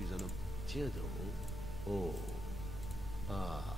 Suis un homme. Tiens donc. Oh. Ah.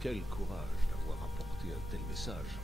Quel courage d'avoir apporté un tel message.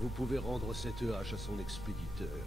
Vous pouvez rendre cette hache à son expéditeur.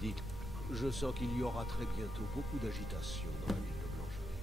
Dites, je sens qu'il y aura très bientôt beaucoup d'agitation dans la ville de Blancherie.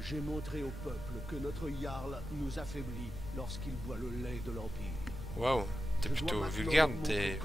J'ai montré au peuple que notre Jarl nous affaiblit lorsqu'il boit le lait de l'Empire. Waouh, t'es plutôt vulgaire tes...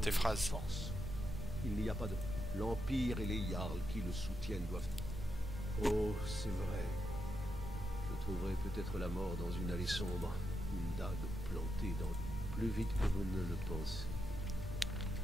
tes phrases. force. Il n'y a pas de... L'Empire et les Jarls qui le soutiennent doivent... Oh, c'est vrai. Je trouverai peut-être la mort dans une allée sombre. Une dague plantée dans... Plus vite que vous ne le pensez.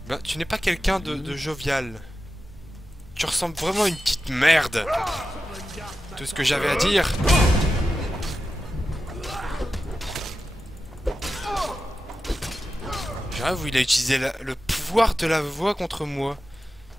Bah, tu n'es pas quelqu'un de, de jovial. Tu ressembles vraiment à une petite merde. Tout ce que j'avais à dire. J'avoue, il a utilisé la- le pouvoir de la voix contre moi.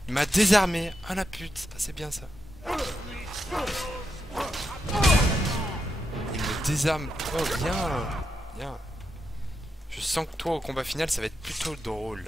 Il m'a désarmé. Ah la pute, Ah, c'est bien ça. Il me désarme. Oh, bien. Bien. Je sens que toi, au combat final, ça va être plutôt drôle.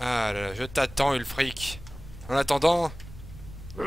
Ah là là, je t'attends, Ulfric. En attendant, Mais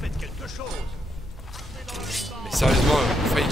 faites quelque chose mais sérieusement, Ulfric.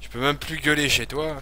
Je peux même plus gueuler chez toi.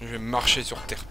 Je vais marcher sur terre.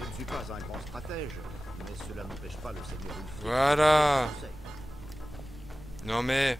Je ne suis pas un grand stratège, mais cela n'empêche pas le seigneur Ulfric. Voilà. Non mais...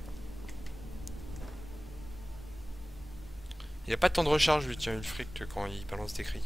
Il n'y a pas tant de recharge lui, tiens, Ulfric, que quand il balance des cris.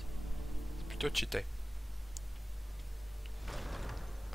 C'est plutôt cheaté.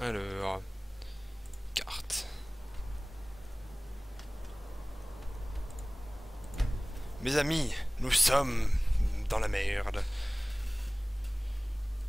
Alors... Carte. Mes amis, nous sommes dans la merde.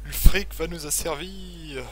Ulfric va nous asservir.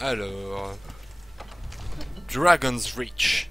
Alors... Dragon's Reach.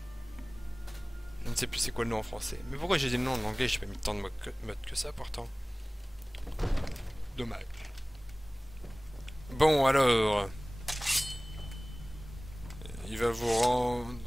Je ne sais plus c'est quoi le nom en français. Mais pourquoi j'ai dit le nom en anglais J'ai pas mis tant de mode que, mode que ça pourtant. Dommage. Bon alors... Il va vous rendre...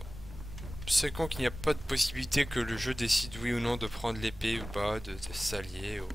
C'est con qu'il n'y a pas de possibilité que le jeu décide oui ou non de prendre l'épée ou pas, de, de s'allier. Ou...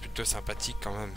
Plutôt sympathique quand même.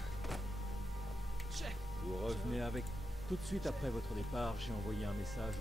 Vous revenez avec... Tout de suite après votre départ, j'ai envoyé un message.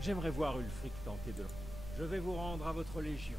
J'aimerais voir Ulfric tenter de... Je vais vous rendre à votre légion.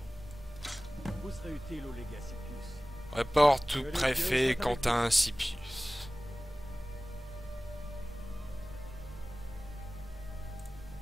Vous serez utile au Legacy Plus. Report tout préfet Quentin Scipius.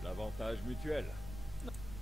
L'avantage mutuel.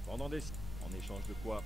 Pendant des... En échange de quoi?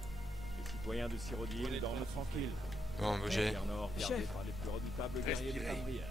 Les citoyens de Cyrodiil dorment tranquilles. Bon, gardée Chef. par les plus redoutables guerriers de Respirez. Tamriel.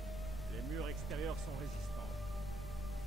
Les murs extérieurs sont résistants.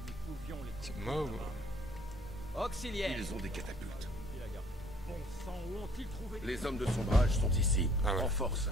Nous pouvions les... C'est moi ou... Auxiliaire Ils ont des catapultes. Dit la garde. Bon sang, où ont-ils trouvé Les hommes de sombrage sont ici, Ah ouais. en force.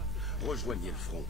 Rejoignez le front.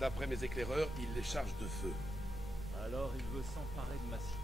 D'après mes éclaireurs, ils les chargent de feu. Alors il veut s'emparer de ma cité.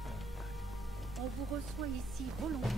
On vous reçoit ici volontiers,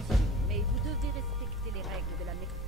mais vous devez respecter les règles de la méthode.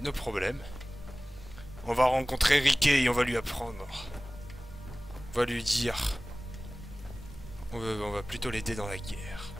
Nos problèmes. On va rencontrer Riquet et on va lui apprendre. On va lui dire... On va, on va plutôt l'aider dans la guerre.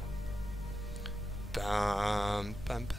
Pam, pam, pam.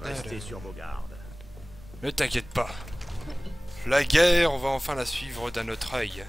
Restez sur vos gardes. Ne t'inquiète pas. La guerre, on va enfin la suivre d'un autre œil.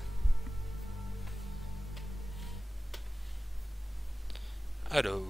Alors...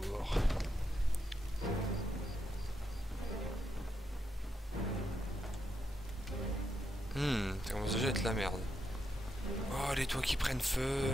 Hmm, ça commence déjà à être la merde. Oh, les toits qui prennent feu.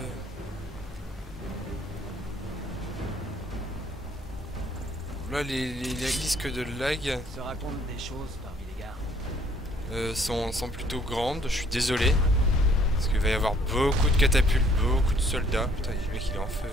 Là, les, les- les risques de lag Se raconte des choses parmi les gardes. euh, sont, sont plutôt grandes, je suis désolé. Parce qu'il va y avoir beaucoup de catapultes, beaucoup de soldats. Putain, le mec il est en feu.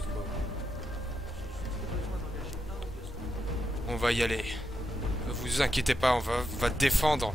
On va y aller. Vous inquiétez pas, on va, on va te défendre.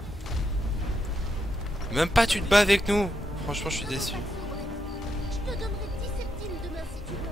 Même pas tu te bats avec nous. Franchement, je suis déçu. Je te donnerai 10 septimes demain si tu veux.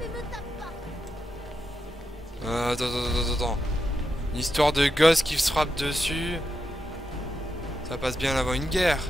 Mais me tape pas. Euh, attends, attends, attends, attends. Une histoire de gosse qui se frappe dessus. Ça passe bien avant une guerre.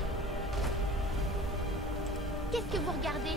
Qu'est-ce que vous regardez?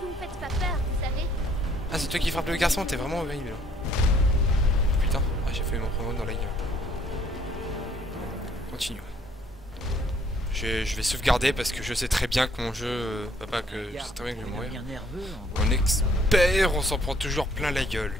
Vous me faites pas peur, vous savez. Ah, c'est toi qui frappe le garçon, t'es vraiment horrible. J'ai fait mon promo dans la gueule. Continue. Je, vais sauvegarder parce que je sais très bien que mon jeu. euh, Pas que je sais très bien que je vais mourir. On expert, on s'en prend toujours plein la gueule.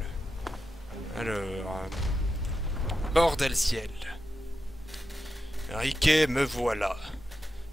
Alors. euh, Bordel ciel. Riquet, me voilà.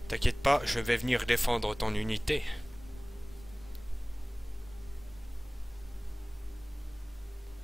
T'inquiète pas, je vais venir défendre ton unité.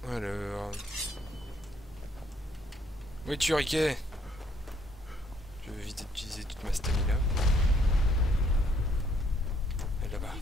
Alors. Où es-tu, Riquet Je vais éviter d'utiliser toute ma stamina. Et là-bas.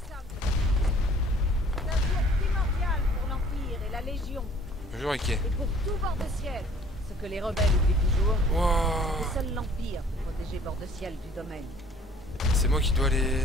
Pour l'Empire la Bonjour, Riquet. et pour tout bord de ciel. Ce que les rebelles oublient toujours, Wow. c'est seul l'Empire peut protéger bord de ciel du domaine. C'est moi qui dois les...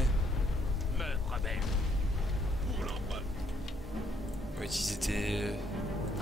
On va utiliser tes...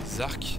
des arcs.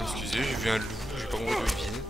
Excusez, j'ai vu un loup, j'ai pas il vient.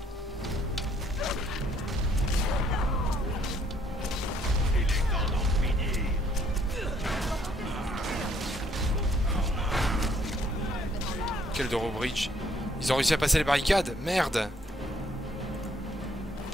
Quel Bridge Ils ont réussi à passer les barricades Merde.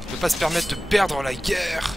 On peut pas se permettre de perdre la guerre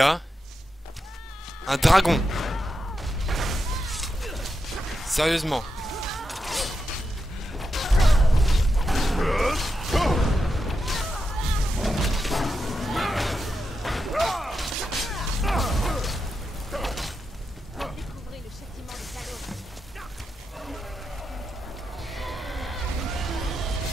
Un dragon. Sérieusement.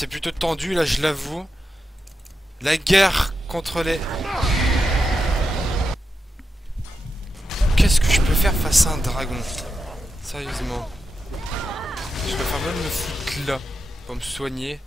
C'est plutôt tendu là je l'avoue. La guerre contre les... Qu'est-ce que je peux faire face à un dragon? Sérieusement. Je préfère même me foutre là pour me soigner.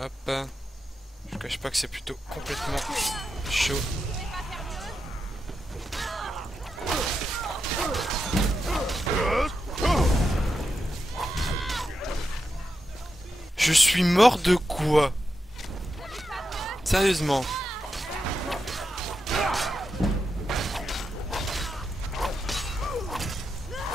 Hop. Je cache pas que c'est plutôt complètement chaud. Je suis mort de quoi Sérieusement.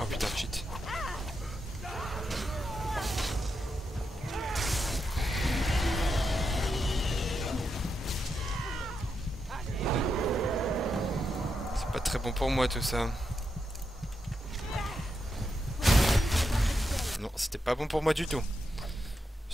Oh putain, shit. C'est pas très bon pour moi tout ça. Non, c'était pas bon pour moi du tout.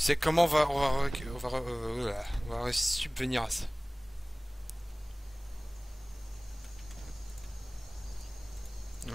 Sais comment on va, on va, euh, on va subvenir à ça.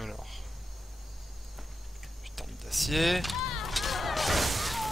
Alors. Putain d'acier.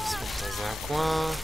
On dans un coin.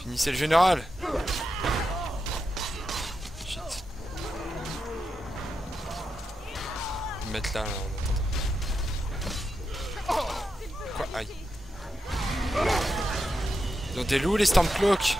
Finissez le général des loups les Stormcloaks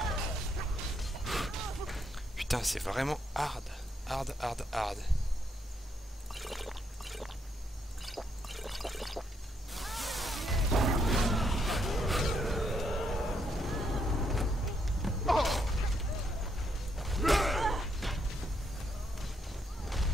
Putain, c'est vraiment hard. Hard, hard, hard.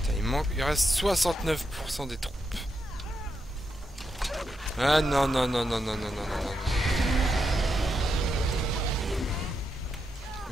Putain, il manque, il reste 69% des troupes. Ah non, non, non, non, non, non, non, non,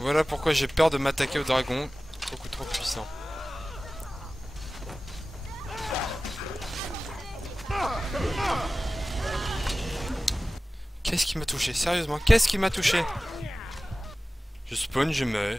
Voilà pourquoi j'ai peur de m'attaquer au dragon. Beaucoup trop puissant. Qu'est-ce qui m'a touché? Sérieusement, qu'est-ce qui m'a touché? Je spawn, je meurs.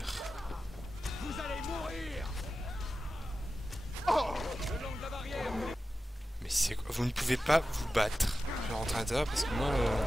Mais c'est quoi? Vous ne pouvez pas vous battre. Je vais rentrer à l'intérieur parce que moi, euh,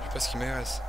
je sais pas ce qui m'intéresse.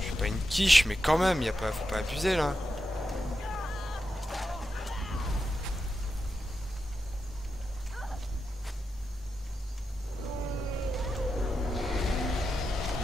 Je suis pas une mais quand même, y a pas, faut pas abuser là.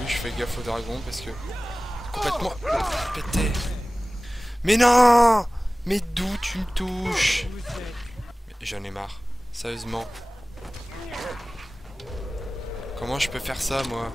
Oui, je fais gaffe au dragon parce que complètement pété. Mais non Mais d'où tu me touches? J'en ai marre. Sérieusement. Comment je peux faire ça, moi?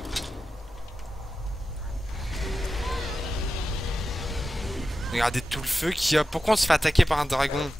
Regardez tout le feu qu'il y a. Pourquoi on se fait attaquer par un dragon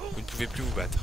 Vous ne pouvez plus vous battre.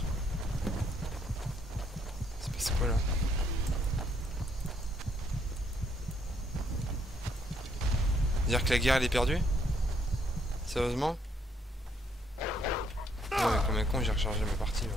C'est passé quoi là Dire que la guerre elle est perdue Sérieusement Non mais combien de con j'ai rechargé ma partie là.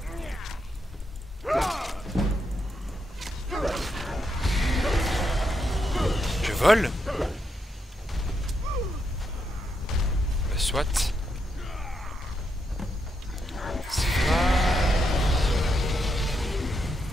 Je vole Bah, Soit.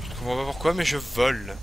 Je comprends pas pourquoi mais je vole.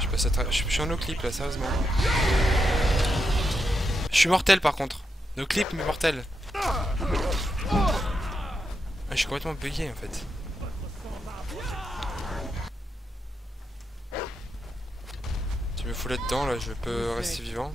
Je passe à tra- Je suis en no clip là, sérieusement. Je suis mortel par contre. No clip mais mortel. Ah, je suis complètement bugué en fait. Tu me fous là-dedans là, je peux rester vivant.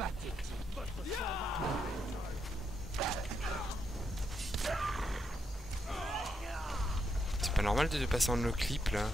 C'est pas normal de de passer en no clip là.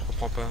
Je comprends pas.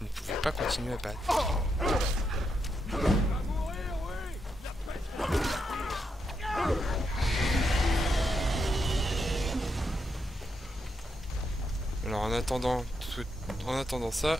Vous ne pouvez pas continuer à battre. En attendant, en attendant ça,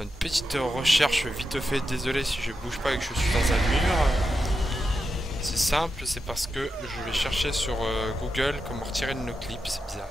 une petite recherche vite fait. Désolé si je bouge pas et que je suis dans un mur. C'est simple, c'est parce que je vais chercher sur euh, Google comment retirer le noclip, c'est bizarre.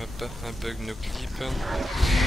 Hop, un bug noclip. Hop,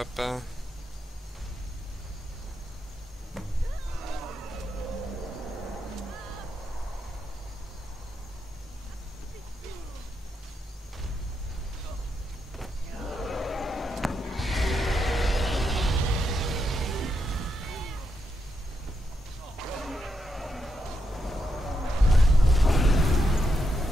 hop.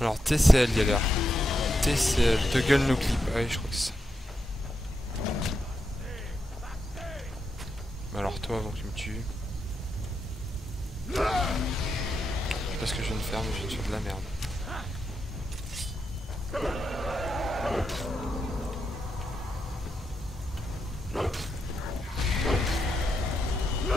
Alors TCL, l'air. TCL, Toggle no clip. Ah oui, je crois que c'est ça. Mais alors toi, avant que tu me tues. Je sais pas ce que je viens de faire, mais je faire de la merde.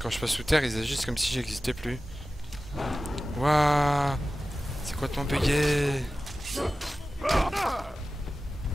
Quand je passe sous terre, ils agissent comme si j'existais plus. Waouh C'est complètement bugué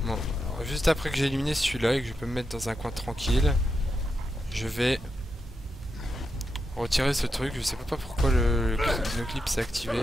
Bon, juste après que j'ai éliminé celui-là et que je peux me mettre dans un coin tranquille, je vais retirer ce truc. Je sais pas pourquoi le, clip s'est activé.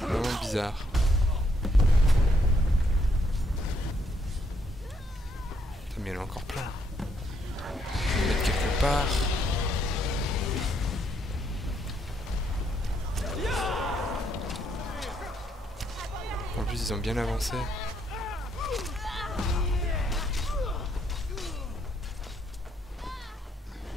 Vraiment bizarre. Putain, mais il y en a encore plein. Je vais le mettre quelque part. En plus, ils ont avancé.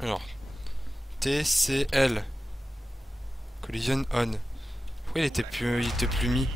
Alors, TCL. Collision on. Pourquoi il était plus, il était plus mis?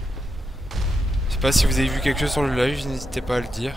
Je sais pas si vous avez vu quelque chose sur le live, n'hésitez pas à le dire.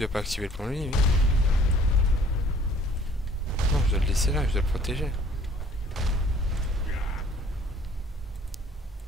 Je dois pas activer le pont-lit, oui. Non, je dois le laisser là, je dois le protéger.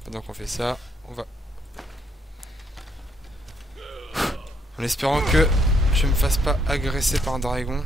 Pendant qu'on fait ça, on va... En espérant que je me fasse pas agresser par un dragon.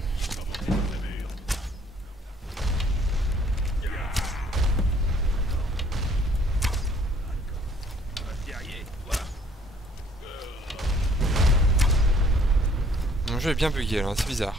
Bien bugué là, c'est bizarre.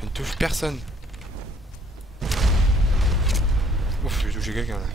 Je ne touche personne. Ouf, j'ai touché quelqu'un là.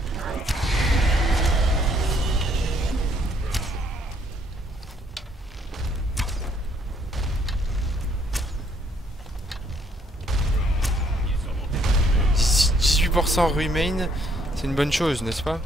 Dix- 18% remain, c'est une bonne chose, n'est-ce pas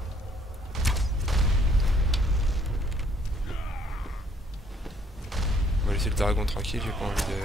On va laisser le dragon tranquille, j'ai pas envie de...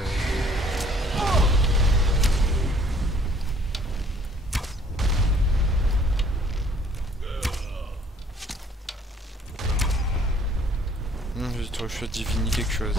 Hum, je trouve que je divine quelque chose.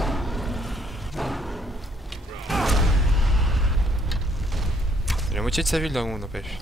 Il a la moitié de sa vie le dragon, n'empêche.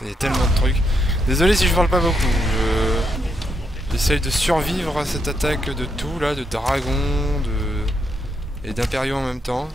Ça y a tellement de trucs. Désolé si je parle pas beaucoup. Je... J'essaye de survivre à cette attaque de tout là, de dragons, de... et d'impériaux en même temps.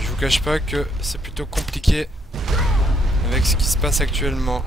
Je vous cache pas que c'est plutôt compliqué avec ce qui se passe actuellement.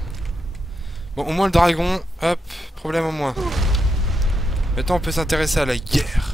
Bon, au moins le dragon, hop, problème en moins. Maintenant on peut s'intéresser à la guerre.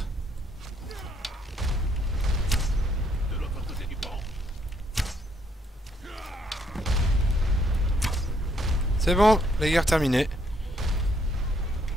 C'est bon, la guerre terminée.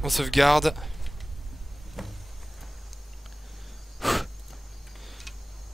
On sauvegarde.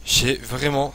J'ai vraiment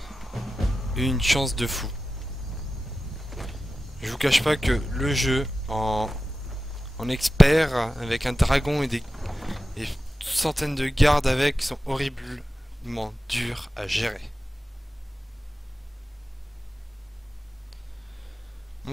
une chance de fou. Je vous cache pas que le jeu en, en expert avec un dragon et des centaines de gardes avec sont horriblement durs à gérer.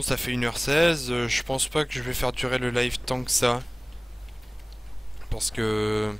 Ça fait 1h16. euh, je pense pas que je vais faire durer le live tant que ça. Parce que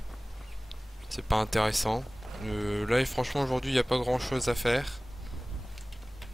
c'est pas intéressant. Euh, live, franchement, aujourd'hui, il n'y a pas grand chose à faire.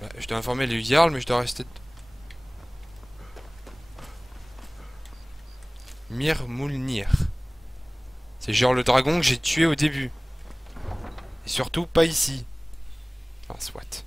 Ouais, je dois informer les Jarl, mais je dois rester. Mir Moulnir. C'est genre le dragon que j'ai tué au début. Et surtout pas ici. Enfin, soit.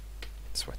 Soit.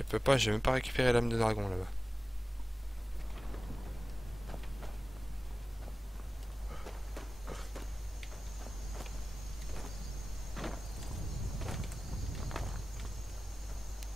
Je peux pas, j'ai même pas récupéré l'âme de dragon là-bas.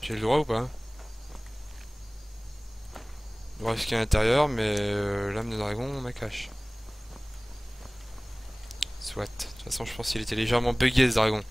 J'ai le droit ou pas? Droit à l'intérieur, mais euh, l'âme de dragon, on m'a cache. Soit. De toute façon, je pense qu'il était légèrement bugué ce dragon.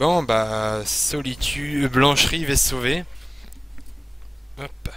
Bon, bah, solitude, blancherie est sauvée. Hop.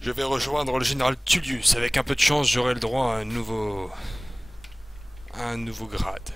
Je vais rejoindre le général Tullius. Avec un peu de chance, j'aurai le droit à un nouveau... un nouveau grade.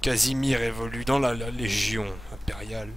Casimir évolue dans la, la Légion impériale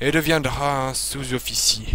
et deviendra un sous-officier.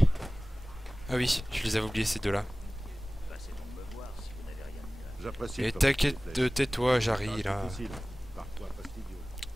Ah oui, je les avais oubliés ces deux-là. Et t'inquiète, tais-toi, Jarry, là.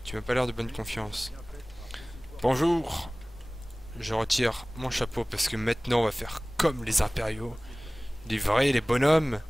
Tu m'as pas l'air de bonne confiance. Bonjour Je retire mon chapeau parce que maintenant on va faire comme les impériaux. Les vrais, les bonhommes.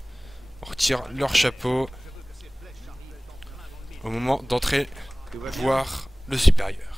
On retire leur chapeau au moment d'entrer voir le supérieur.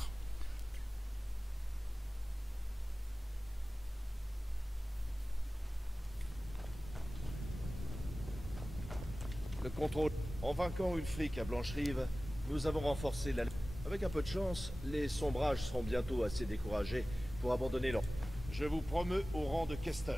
Le contrôle. En vainquant Ulfric à Blancherive, nous avons renforcé la... Avec un peu de chance, les sombrages seront bientôt assez découragés pour abandonner leur... Je vous promeux au rang de Kester.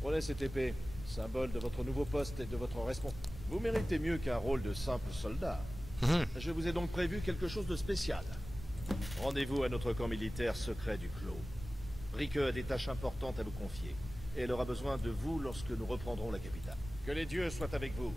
Prenez cette épée, symbole de votre nouveau poste et de votre responsable. Vous méritez mieux qu'un rôle de simple soldat. Mhm. Je vous ai donc prévu quelque chose de spécial. Rendez-vous à notre camp militaire secret du Clos. Rique a des tâches importantes à vous confier, et elle aura besoin de vous lorsque nous reprendrons la capitale. Que les dieux soient avec vous.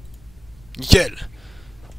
Nickel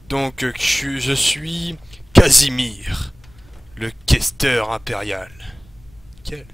Donc euh, je, suis Casimir, le questeur impérial. Nickel.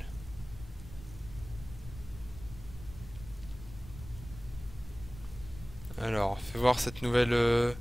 Alors, fais voir cette nouvelle euh,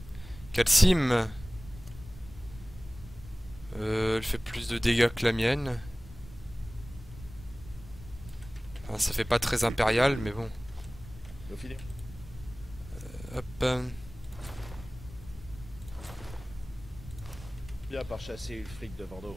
Calcime. Euh, elle fait plus de dégâts que la mienne. Enfin, ça fait pas très impérial, mais bon. Finissons. Hop. euh, bien par chasser Ulfric de Vendôme.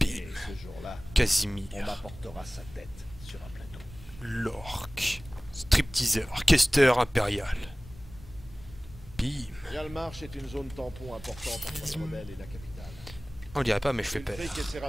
Bim. Et ce jour-là, on Casimir. apportera sa tête sur un plateau. L'orque. Stripteaseur. Questeur impérial. Bim. Yalmarch est une zone tampon importante entre les rebelles et la capitale. On dirait pas, mais je fais peur.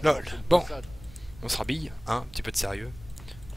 Lol. Bon. On se rhabille, hein, un petit peu de sérieux.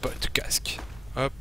Bottes, casque. Hop.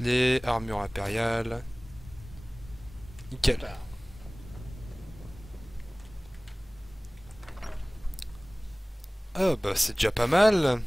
Les armures impériales. Nickel. Ah bah c'est déjà pas mal.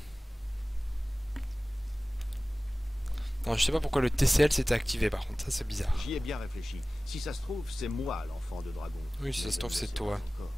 Non, je sais pas pourquoi le TCL s'était activé par contre, ça c'est bizarre. J'y ai bien réfléchi. Si ça se trouve, c'est moi l'enfant de dragon. Oui, si ça se trouve, c'est toi. encore.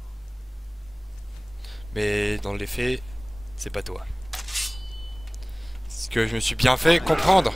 Mais dans les faits, c'est pas toi. Ce que je me suis bien fait comprendre.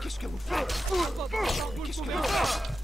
Qu'est-ce que vous faites? Qu'est-ce que vous faites?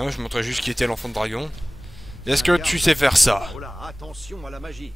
Hein, je montrais juste qui était l'enfant de dragon. Est-ce que tu sais faire ça? Oh là, attention à la magie.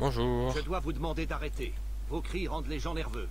Bonjour. Je dois vous demander d'arrêter. Vos cris rendent les gens nerveux.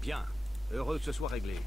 Bien. Heureux que ce soit réglé.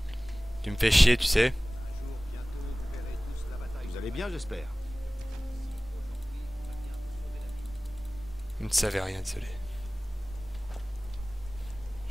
Tu me fais chier, tu sais. Un jour, bientôt, vous verrez tous la bataille. Vous allez bien, j'espère. Vous ne savez rien, désolé.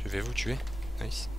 Je vais vous tuer. Nice.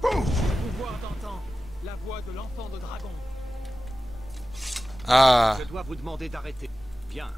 Pouvoir d'antan, la voix de l'enfant de dragon. Ah Je dois vous demander d'arrêter. Bien.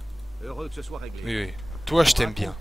Heureux que ce soit réglé. Oui, oui. Toi, je t'aime bien.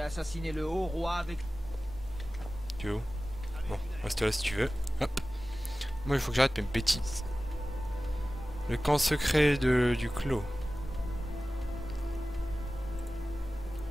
assassiné le haut roi avec... Tu veux Bon, reste là si tu veux. Hop. Moi, il faut que j'arrête mes bêtises. Le camp secret de, du clos.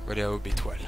On va aller à Aube Étoile.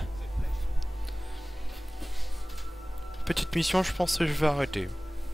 Petite mission, je pense que je vais arrêter.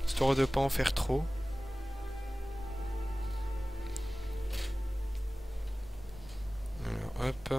Histoire de pas en faire trop. Alors, hop.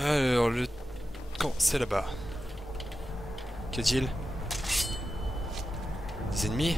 Alors, le camp, c'est là-bas. Qu'y a-t-il Des ennemis?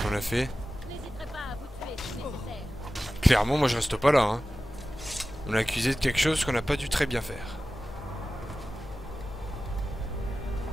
Qu'est-ce qu'on a fait. Clairement, moi je reste pas là. Hein. On l'a accusé de quelque chose qu'on n'a pas dû très bien faire.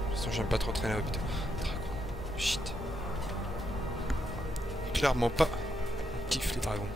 De toute façon, j'aime pas trop traîner à l'hôpital. Dragon. Shit. Clairement pas. On kiffe les dragons.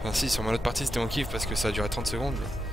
Enfin si, sur ma autre partie c'était on kiffe parce que ça a duré 30 secondes. mais-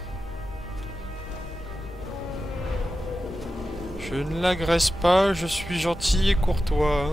Je ne l'agresse pas, je suis gentil et courtois.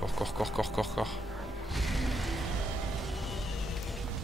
Corps, corps, corps, corps, corps, corps.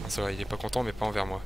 Ah, Ça va, il est pas content mais pas envers moi.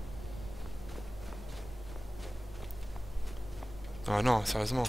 Ah non, sérieusement.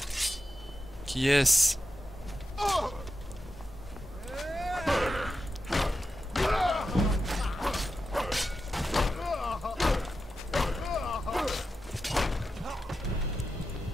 Qui est-ce?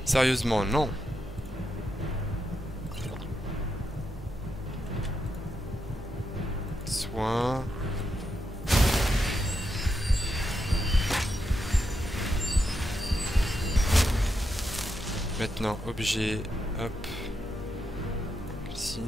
Sérieusement, non. Maintenant, objet, hop. Sim.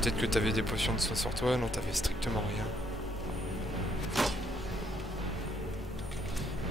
Peut-être que t'avais des potions de soin sur toi, non t'avais strictement rien.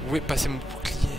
Où est passé mon bouclier?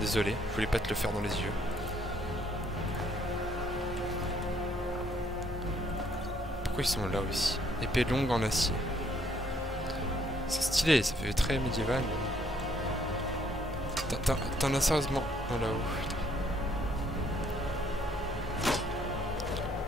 Désolé, je voulais pas te le faire dans les yeux. Pourquoi ils sont là aussi? Épée longue en acier. C'est stylé, ça fait très médiéval. T'en- as sérieusement un là-haut.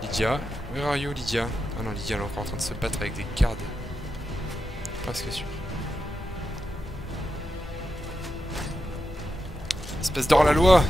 Lydia? Where are you Lydia? Ah non, Lydia elle est encore en train de se battre avec des gardes. Presque sûr. Espèce d'or la loi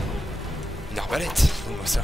Une arbalète Donne-moi ça.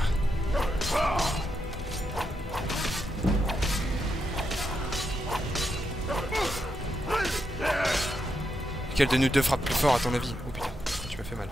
Quel de nous deux frappe plus fort à ton avis? Oh putain, tu m'as fait mal.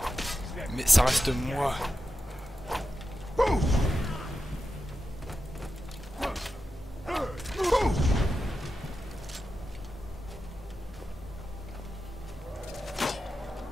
Mais ça reste moi.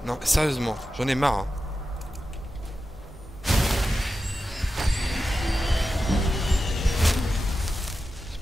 Non, sérieusement, j'en ai marre. hein.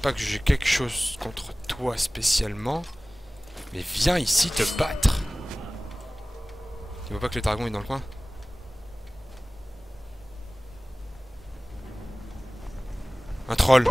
Pas que j'ai quelque chose contre toi spécialement, mais viens ici te battre. Tu vois pas que le dragon est dans le coin? Un troll.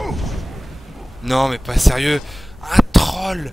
Non, mais pas sérieux. Un troll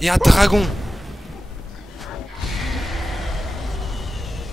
et un dragon.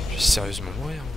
Je vais sérieusement mourir. moi.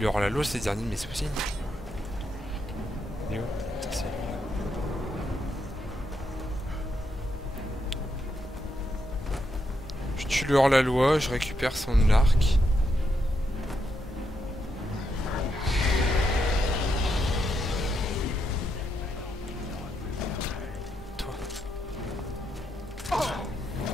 Le hors-la-loi, c'est le dernier de mes soucis. Tue le hors-la-loi, je récupère son arc.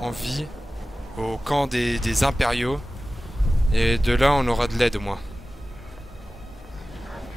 En vie au camp des, des impériaux. Et de là, on aura de l'aide au moins.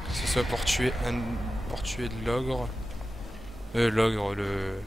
Que ce soit pour tuer un... pour tuer l'ogre. Euh, l'ogre, le...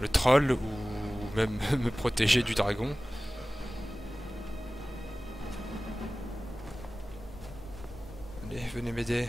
Le troll, ou même me protéger du dragon. Allez, venez m'aider.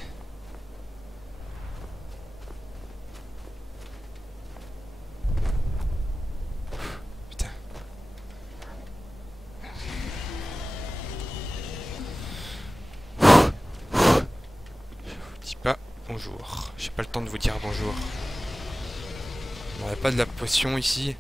De la potion ici.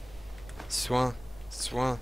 Soin. Soin.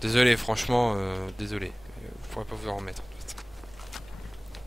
Désolé, franchement, euh, désolé. Euh, Vous pourrez pas vous en remettre. En fait.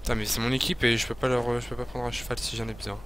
Putain, mais c'est mon équipe et je peux pas leur, je peux pas prendre un cheval si j'en ai besoin.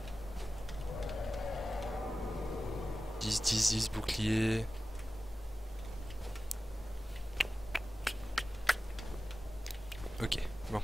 10, 10, 10, bouclier. Ok, bon.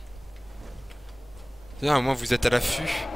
Bien, au moins vous êtes à l'affût.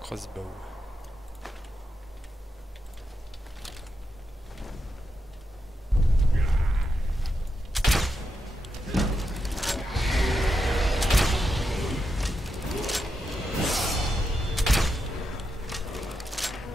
Crossbow.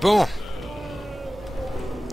Bon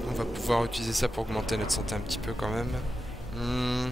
On va pouvoir utiliser ça pour augmenter notre santé un petit peu quand même. Hmm.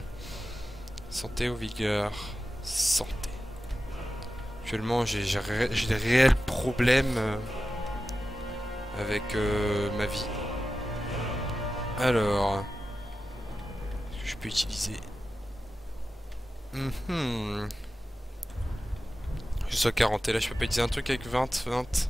Santé ou vigueur? Santé. Actuellement, j'ai des réels problèmes euh, avec euh, ma vie. Alors, que je peux utiliser? Mhm. Je suis à 40 et là je peux pas utiliser un truc avec 20, 20.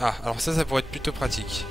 Ah, alors ça, ça pourrait être plutôt pratique.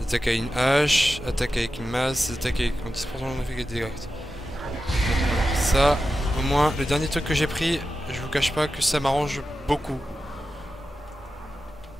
Attaque à une hache, attaque avec une masse, attaque avec en 10% de dégâts directs. Alors ça, au moins, le dernier truc que j'ai pris, je vous cache pas que ça m'arrange beaucoup.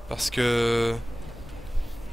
Parce que...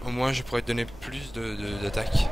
Au moins, je pourrais te donner plus de de- d'attaque.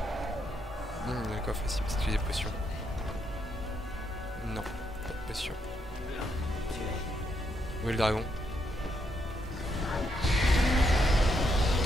Hum, D'accord, facile, parce que des potions. Non, pas de potions. Où est le dragon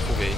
Trouvé.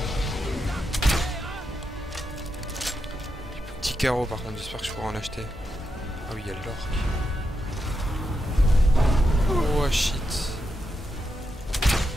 Petit carreau par contre, j'espère que je pourrai en acheter. Ah oui, il y a l'orque. Oh shit.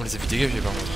On les a vu dégager par contre.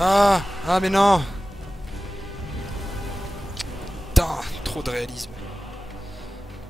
Ah Ah mais non Putain, trop de réalisme.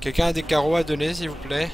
Quelqu'un a des carreaux à donner s'il vous plaît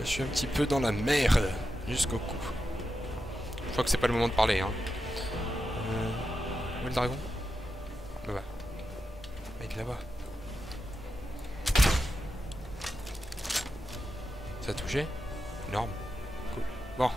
Je suis un petit peu dans la merde jusqu'au cou. Je crois que c'est pas le moment de parler hein. Euh, où est le dragon? Là-bas. Il est là-bas. Ça a touché? Énorme. Cool. Bon.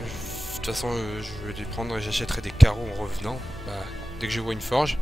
De toute façon, euh, je vais les prendre et j'achèterai des carreaux en revenant. Bah, dès que je vois une forge.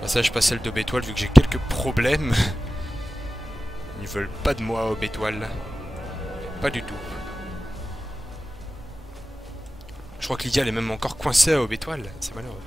Bah ça, je passe celle de Bétoile vu que j'ai quelques problèmes. Ils veulent pas de moi au Bétoile. Pas du tout. Je crois que Lydia elle est même encore coincée au Bétoile. C'est malheureux.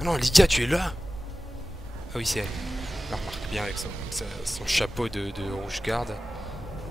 Ah non, Lydia, tu es là Ah oui, c'est elle. La remarque bien avec son, chapeau de, rouge garde.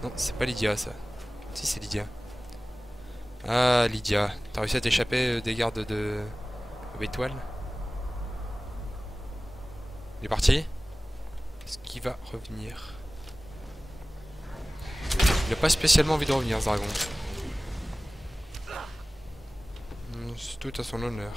Non, c'est pas Lydia ça. Si, c'est Lydia. Ah, Lydia. T'as réussi à t'échapper euh, des gardes de... au Bétoile? Il est parti Est-ce qu'il va revenir? Il a pas spécialement envie de revenir, ce dragon. Hmm, C'est tout à son honneur.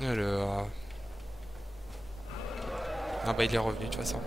Alors... Ah bah il est revenu de toute façon.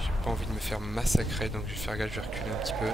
J'ai pas envie de me faire massacrer donc je vais faire gaffe, je vais reculer un petit peu.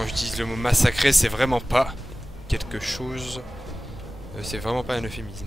Quand je dis le mot massacrer, c'est vraiment pas quelque chose. euh, c'est vraiment pas un euphémisme.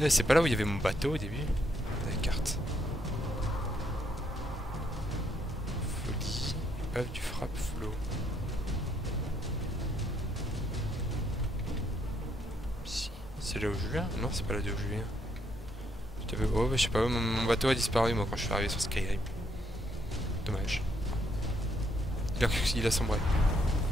Eh, c'est pas là où il y avait mon bateau au début? La carte. Folie. Épave du frappe flot. Si. C'est là où je viens? Non, c'est pas là d'où je viens. Oh, bah, je sais pas, mon bateau a disparu moi quand je suis arrivé sur Skyrim. Dommage. Bien qu'il a sombré.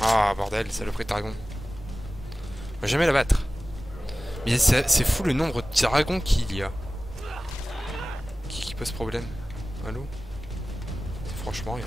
Ah bordel, saloperie dragon. On va jamais la battre. Mais c'est fou le nombre de dragons qu'il y a. Qui, pose problème Allô? Franchement rien.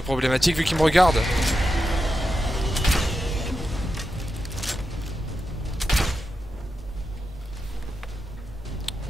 Problématique vu qu'il me regarde.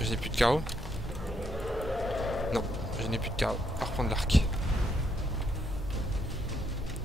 Je n'ai plus de carreaux. Non, je n'ai plus de carreaux. Va reprendre l'arc.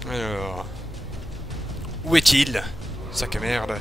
Alors. Où est-il? Sac à merde.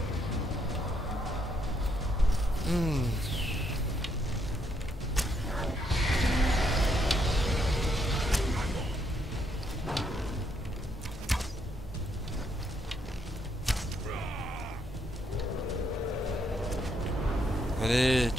Hmm.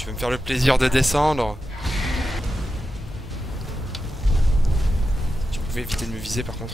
Veux me faire le plaisir de descendre Tu pouvais éviter de me viser par contre.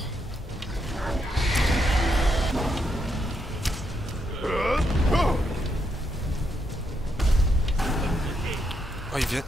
Oh, il vient.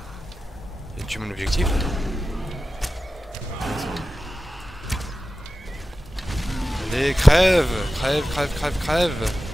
Il a tué mon objectif. Allez, crève Crève, crève, crève, crève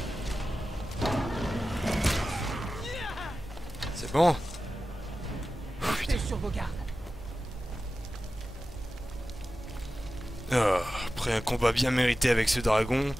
bien mérité avec ce dragon,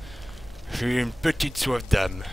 j'ai une petite soif d'âme.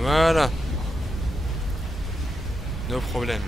Voilà. No problème.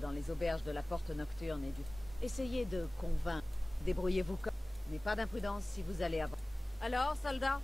Dans les auberges de la porte nocturne et du... Essayez de convaincre. Débrouillez-vous comme... Mais pas d'imprudence si vous allez avant. Alors, soldats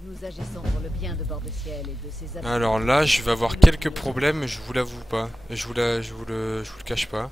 Nous agissons pour le bien de Bord de Ciel et de ses habitants. Alors là, je vais avoir quelques problèmes, je vous l'avoue pas. Je vous, la, je, vous le, je vous le cache pas.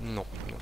Non, non.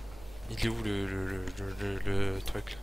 Il est où le, truc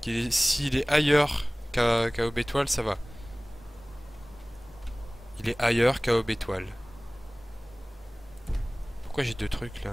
qu'il est- S'il est ailleurs? Qu'à qu'à Aubétoile, ça va. Il est ailleurs qu'à Aubétoile. Pourquoi j'ai deux trucs là?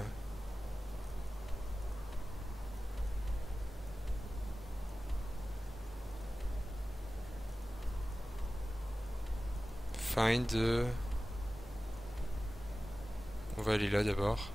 Find. On va aller là d'abord.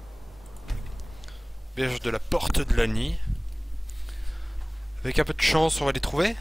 Berge de la porte de la nuit. Avec un peu de chance, on va les trouver?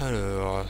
Alors.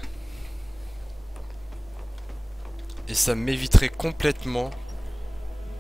Et ça m'éviterait complètement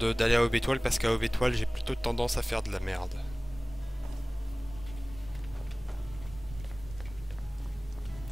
d'aller à Aubétoile parce qu'à Aubétoile j'ai plutôt tendance à faire de la merde.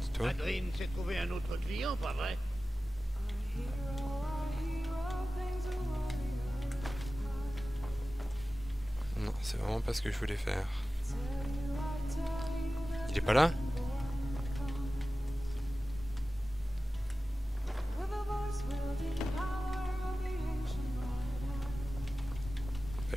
C'est toi Adrien s'est trouvé un autre client, pas vrai? Non, c'est vraiment pas ce que je voulais faire. Il est pas là?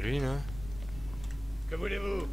Lui là Que voulez-vous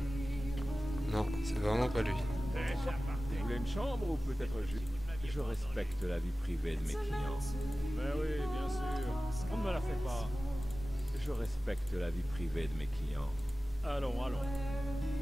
Non, c'est vraiment pas lui. Vous voulez une chambre ou peut-être juste Je respecte la vie privée de mes clients. Ben oui, bien sûr. On ne me la fait pas. Je respecte la vie privée de mes clients. Allons, allons.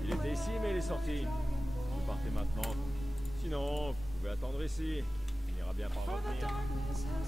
Il était ici, mais il est sorti. Vous partez maintenant. Sinon, vous pouvez attendre ici. Il ira bien par revenir.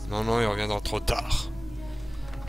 Non, non, il reviendra trop tard.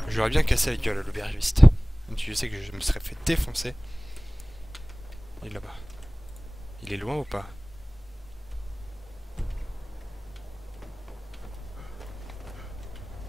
J'aurais bien cassé la gueule à l'aubergiste. Je sais que je me serais fait défoncer. Il est là-bas. Il est loin ou pas?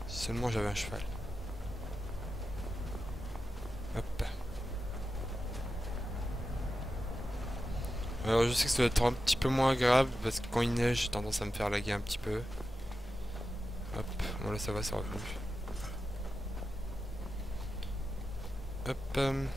Seulement j'avais un cheval. Hop. Alors je sais que ça doit être un petit peu moins grave parce que quand il neige j'ai tendance à me faire laguer un petit peu. Hop, bon là ça va, c'est revenu. Hop. Hum.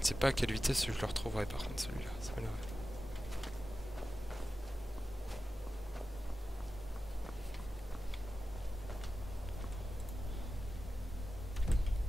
Je sais pas à quelle vitesse je le retrouverai par contre celui-là, c'est malheureux.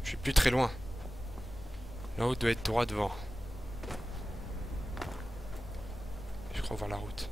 Je suis plus très loin. Là-haut doit être droit devant. Je crois voir la route.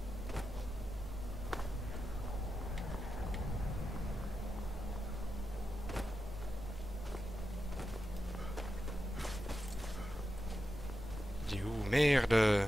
Est-ce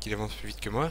qu'il avance plus vite que moi.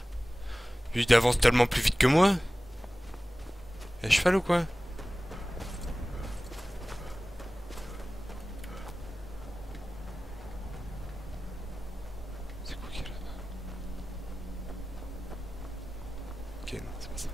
Il avance tellement plus vite que moi. Y'a cheval ou quoi? C'est quoi qui est là-bas Ok, non, c'est pas ça.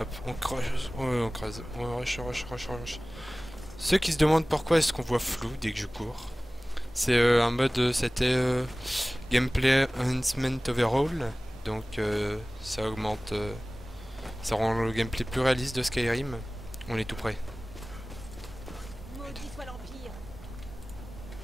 Hop, on creuse, on creuse, on rush, rush, rush. Ceux qui se demandent pourquoi est-ce qu'on voit flou dès que je cours, c'est euh, un mode, euh, c'était euh, gameplay enhancement overall, donc euh, ça augmente, euh, ça rend le gameplay plus réaliste de Skyrim. On est tout l'Empire.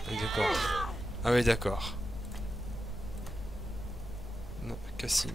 Ah d'accord. Ah oui, d'accord. Non, Cassim.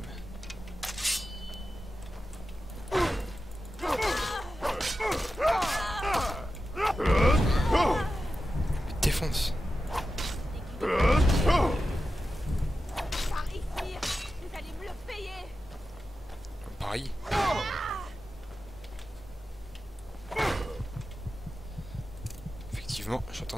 Effectivement, j'entends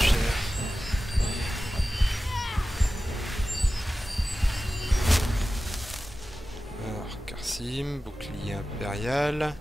cher. Alors, Karsim, bouclier impérial.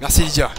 Merci Lydia.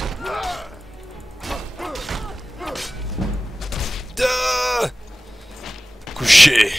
Couché.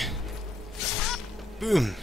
Boum.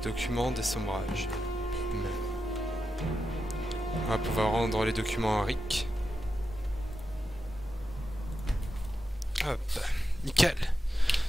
Courrier sombrage, document des sombrages. Bim. On va pouvoir rendre les documents à Rick. Hop, nickel.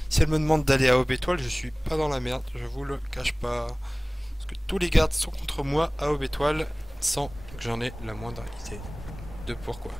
Si elle me demande d'aller à Aube Étoile, je suis pas dans la merde, je vous le cache pas. Parce que tous les gardes sont contre moi à Aube Étoile sans que j'en ai la moindre idée de pourquoi.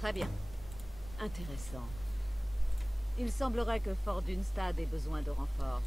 Très bien. Intéressant. Il semblerait que Fort Dunstad ait besoin de renfort.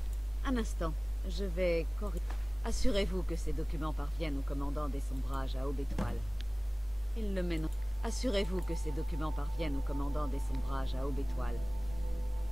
Un instant, je vais corriger. Assurez-vous que ces documents parviennent au commandant des sombrages à Aube Étoile. Ils le mèneront. Assurez-vous que ces documents parviennent au commandant des sombrages à Aube Étoile.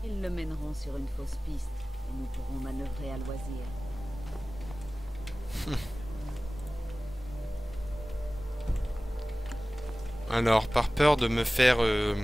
Ils le mèneront sur une fausse piste et nous pourrons manœuvrer à loisir. Alors, par peur de me faire euh,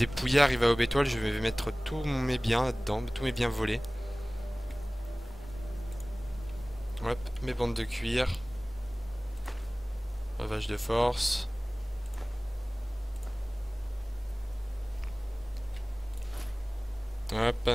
dépouiller, arriver à Aube Étoile, je vais mettre tous mes biens là-dedans, tous mes biens volés. Hop, mes bandes de cuir. Ravage de force. Hop.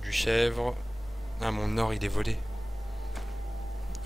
Du chèvre. Ah, mon or, il est volé.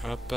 Hop.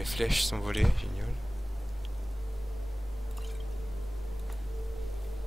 Mes flèches sont volées, génial.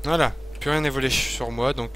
Voilà, plus rien n'est volé sur moi, donc...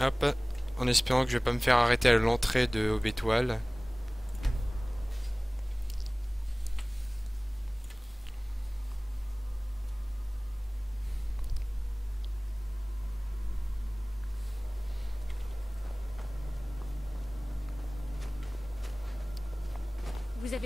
Hop, en espérant que je vais pas me faire arrêter à l'entrée de Aube Étoile.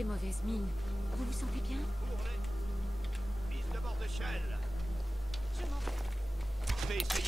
Mauvaise mine. Vous sentez bien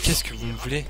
Qu'est-ce que vous me voulez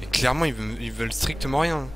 Mais clairement, ils ils veulent strictement rien.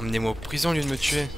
Emmenez-moi en prison au lieu de me tuer.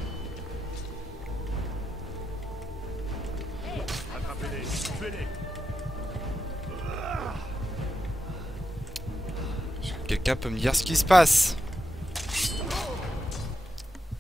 Quelqu'un peut me dire ce qui se passe?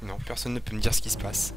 Non, personne ne peut me dire ce qui se passe.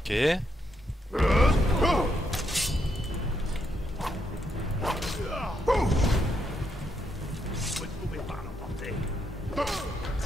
Ok.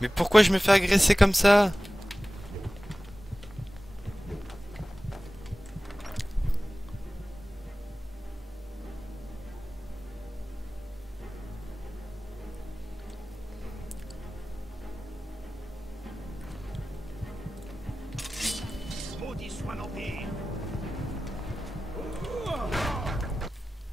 Mais pourquoi je me fais agresser comme ça?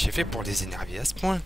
J'ai fait pour les énerver à ce point.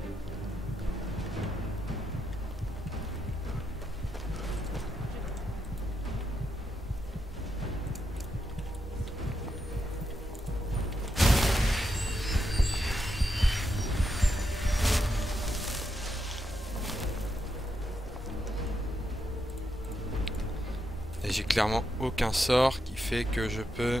Et j'ai clairement aucun sort qui fait que je peux...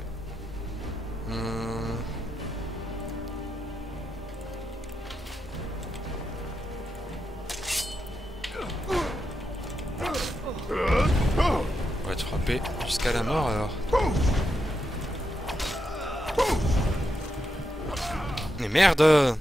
merde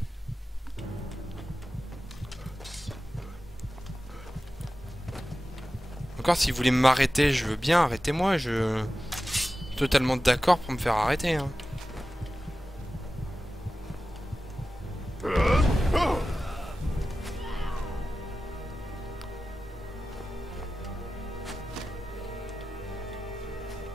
Encore si vous voulez m'arrêter, je veux bien, arrêtez-moi, je... suis Totalement d'accord pour me faire arrêter. Hein.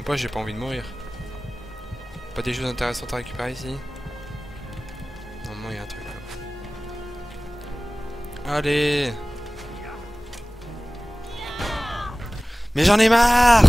Pas, j'ai pas envie de mourir. Pas des choses intéressantes à récupérer ici Normalement, il y a un truc là. Allez Mais j'en ai marre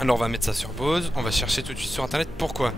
Alors on va mettre ça sur pause, on va chercher tout de suite sur internet pourquoi?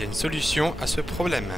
Y a une solution à ce problème.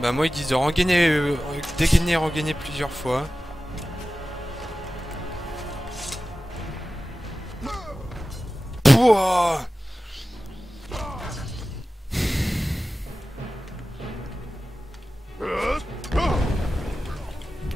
Bah moi ils disent de regagner, euh, dégainer, regagner plusieurs fois. Pouah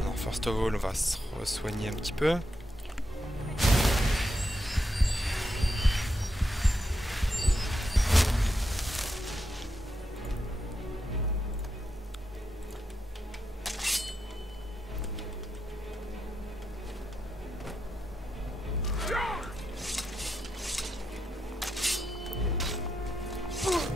Alors first of all on va se soigner un petit peu.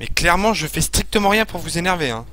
Mais clairement, je fais strictement rien pour vous énerver, hein.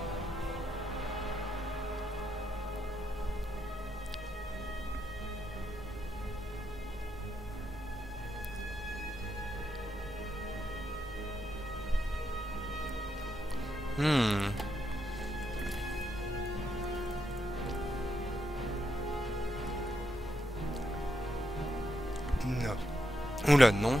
Oula, non.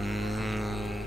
Hmm.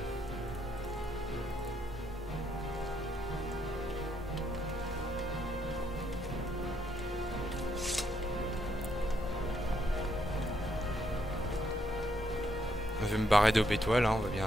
Je me barrer d'aube étoile, hein, on va bien...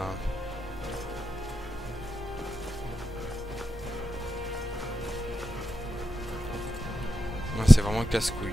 C'est vraiment casse-couille.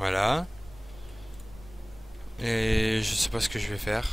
Voilà. Et je sais pas ce que je vais faire.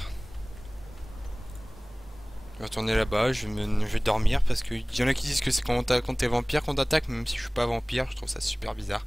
Je vais retourner là-bas, je, je vais dormir parce qu'il y en a qui disent que c'est quand quand t'es vampire qu'on t'attaque, même si je suis pas vampire, je trouve ça super bizarre.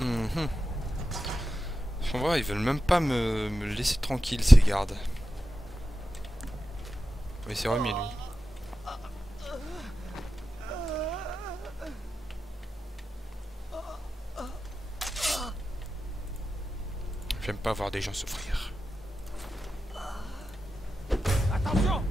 Mhm. En vrai, ils veulent même pas me, me laisser tranquille ces gardes. Oui, c'est remis lui. J'aime pas voir des gens souffrir. Attention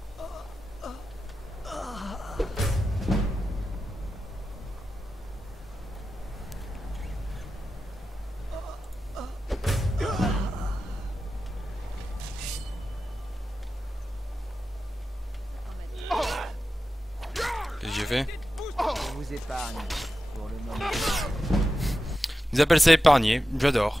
Ils appellent ça épargner, j'adore.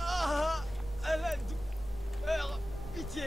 Ah La douleur. Pitié.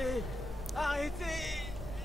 Arrêtez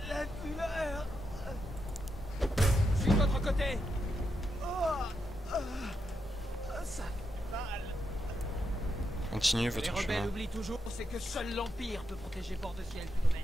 La douleur. Je suis de votre côté. Oh Ça fait mal Continuez votre chemin. oublient toujours, c'est que seul l'Empire peut protéger Port-de-Ciel tout de même.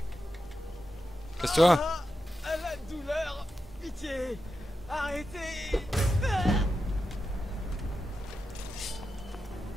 Casse-toi Pitié. Arrêtez.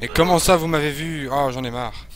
Et comment ça vous m'avez vu? Oh j'en ai marre.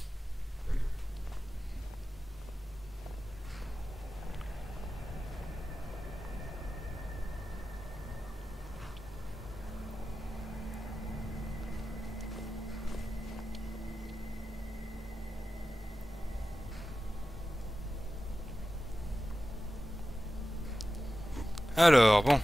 Alors bon,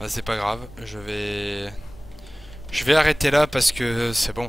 bah, c'est pas grave, je vais je vais arrêter là parce que c'est bon,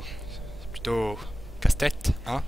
c'est plutôt casse-tête, hein.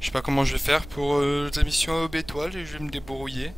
Je sais pas comment je vais faire pour euh, la mission à étoile et je vais me débrouiller.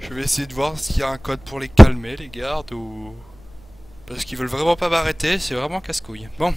Je vais essayer de voir s'il y a un code pour les calmer, les gardes, ou... Parce qu'ils veulent vraiment pas m'arrêter, c'est vraiment casse-couille. Bon.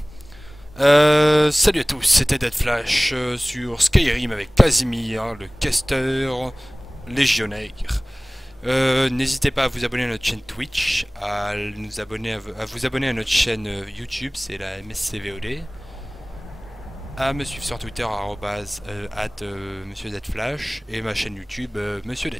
Euh, salut à tous, c'était Dead Flash euh, sur Skyrim avec Casimir, le caster légionnaire. Euh, N'hésitez pas à vous abonner à notre chaîne Twitch, à, nous abonner à, vous abonner à notre chaîne euh, YouTube, c'est la MSCVOD. À me suivre sur Twitter, arrobase, euh, Monsieur et ma chaîne YouTube, Monsieur.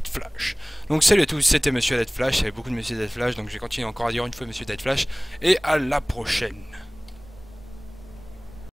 Donc salut à tous, c'était Monsieur Deadflash, il y avait beaucoup de Monsieur Deadflash, donc je vais continuer encore à dire une fois Monsieur Deadflash, et à la prochaine.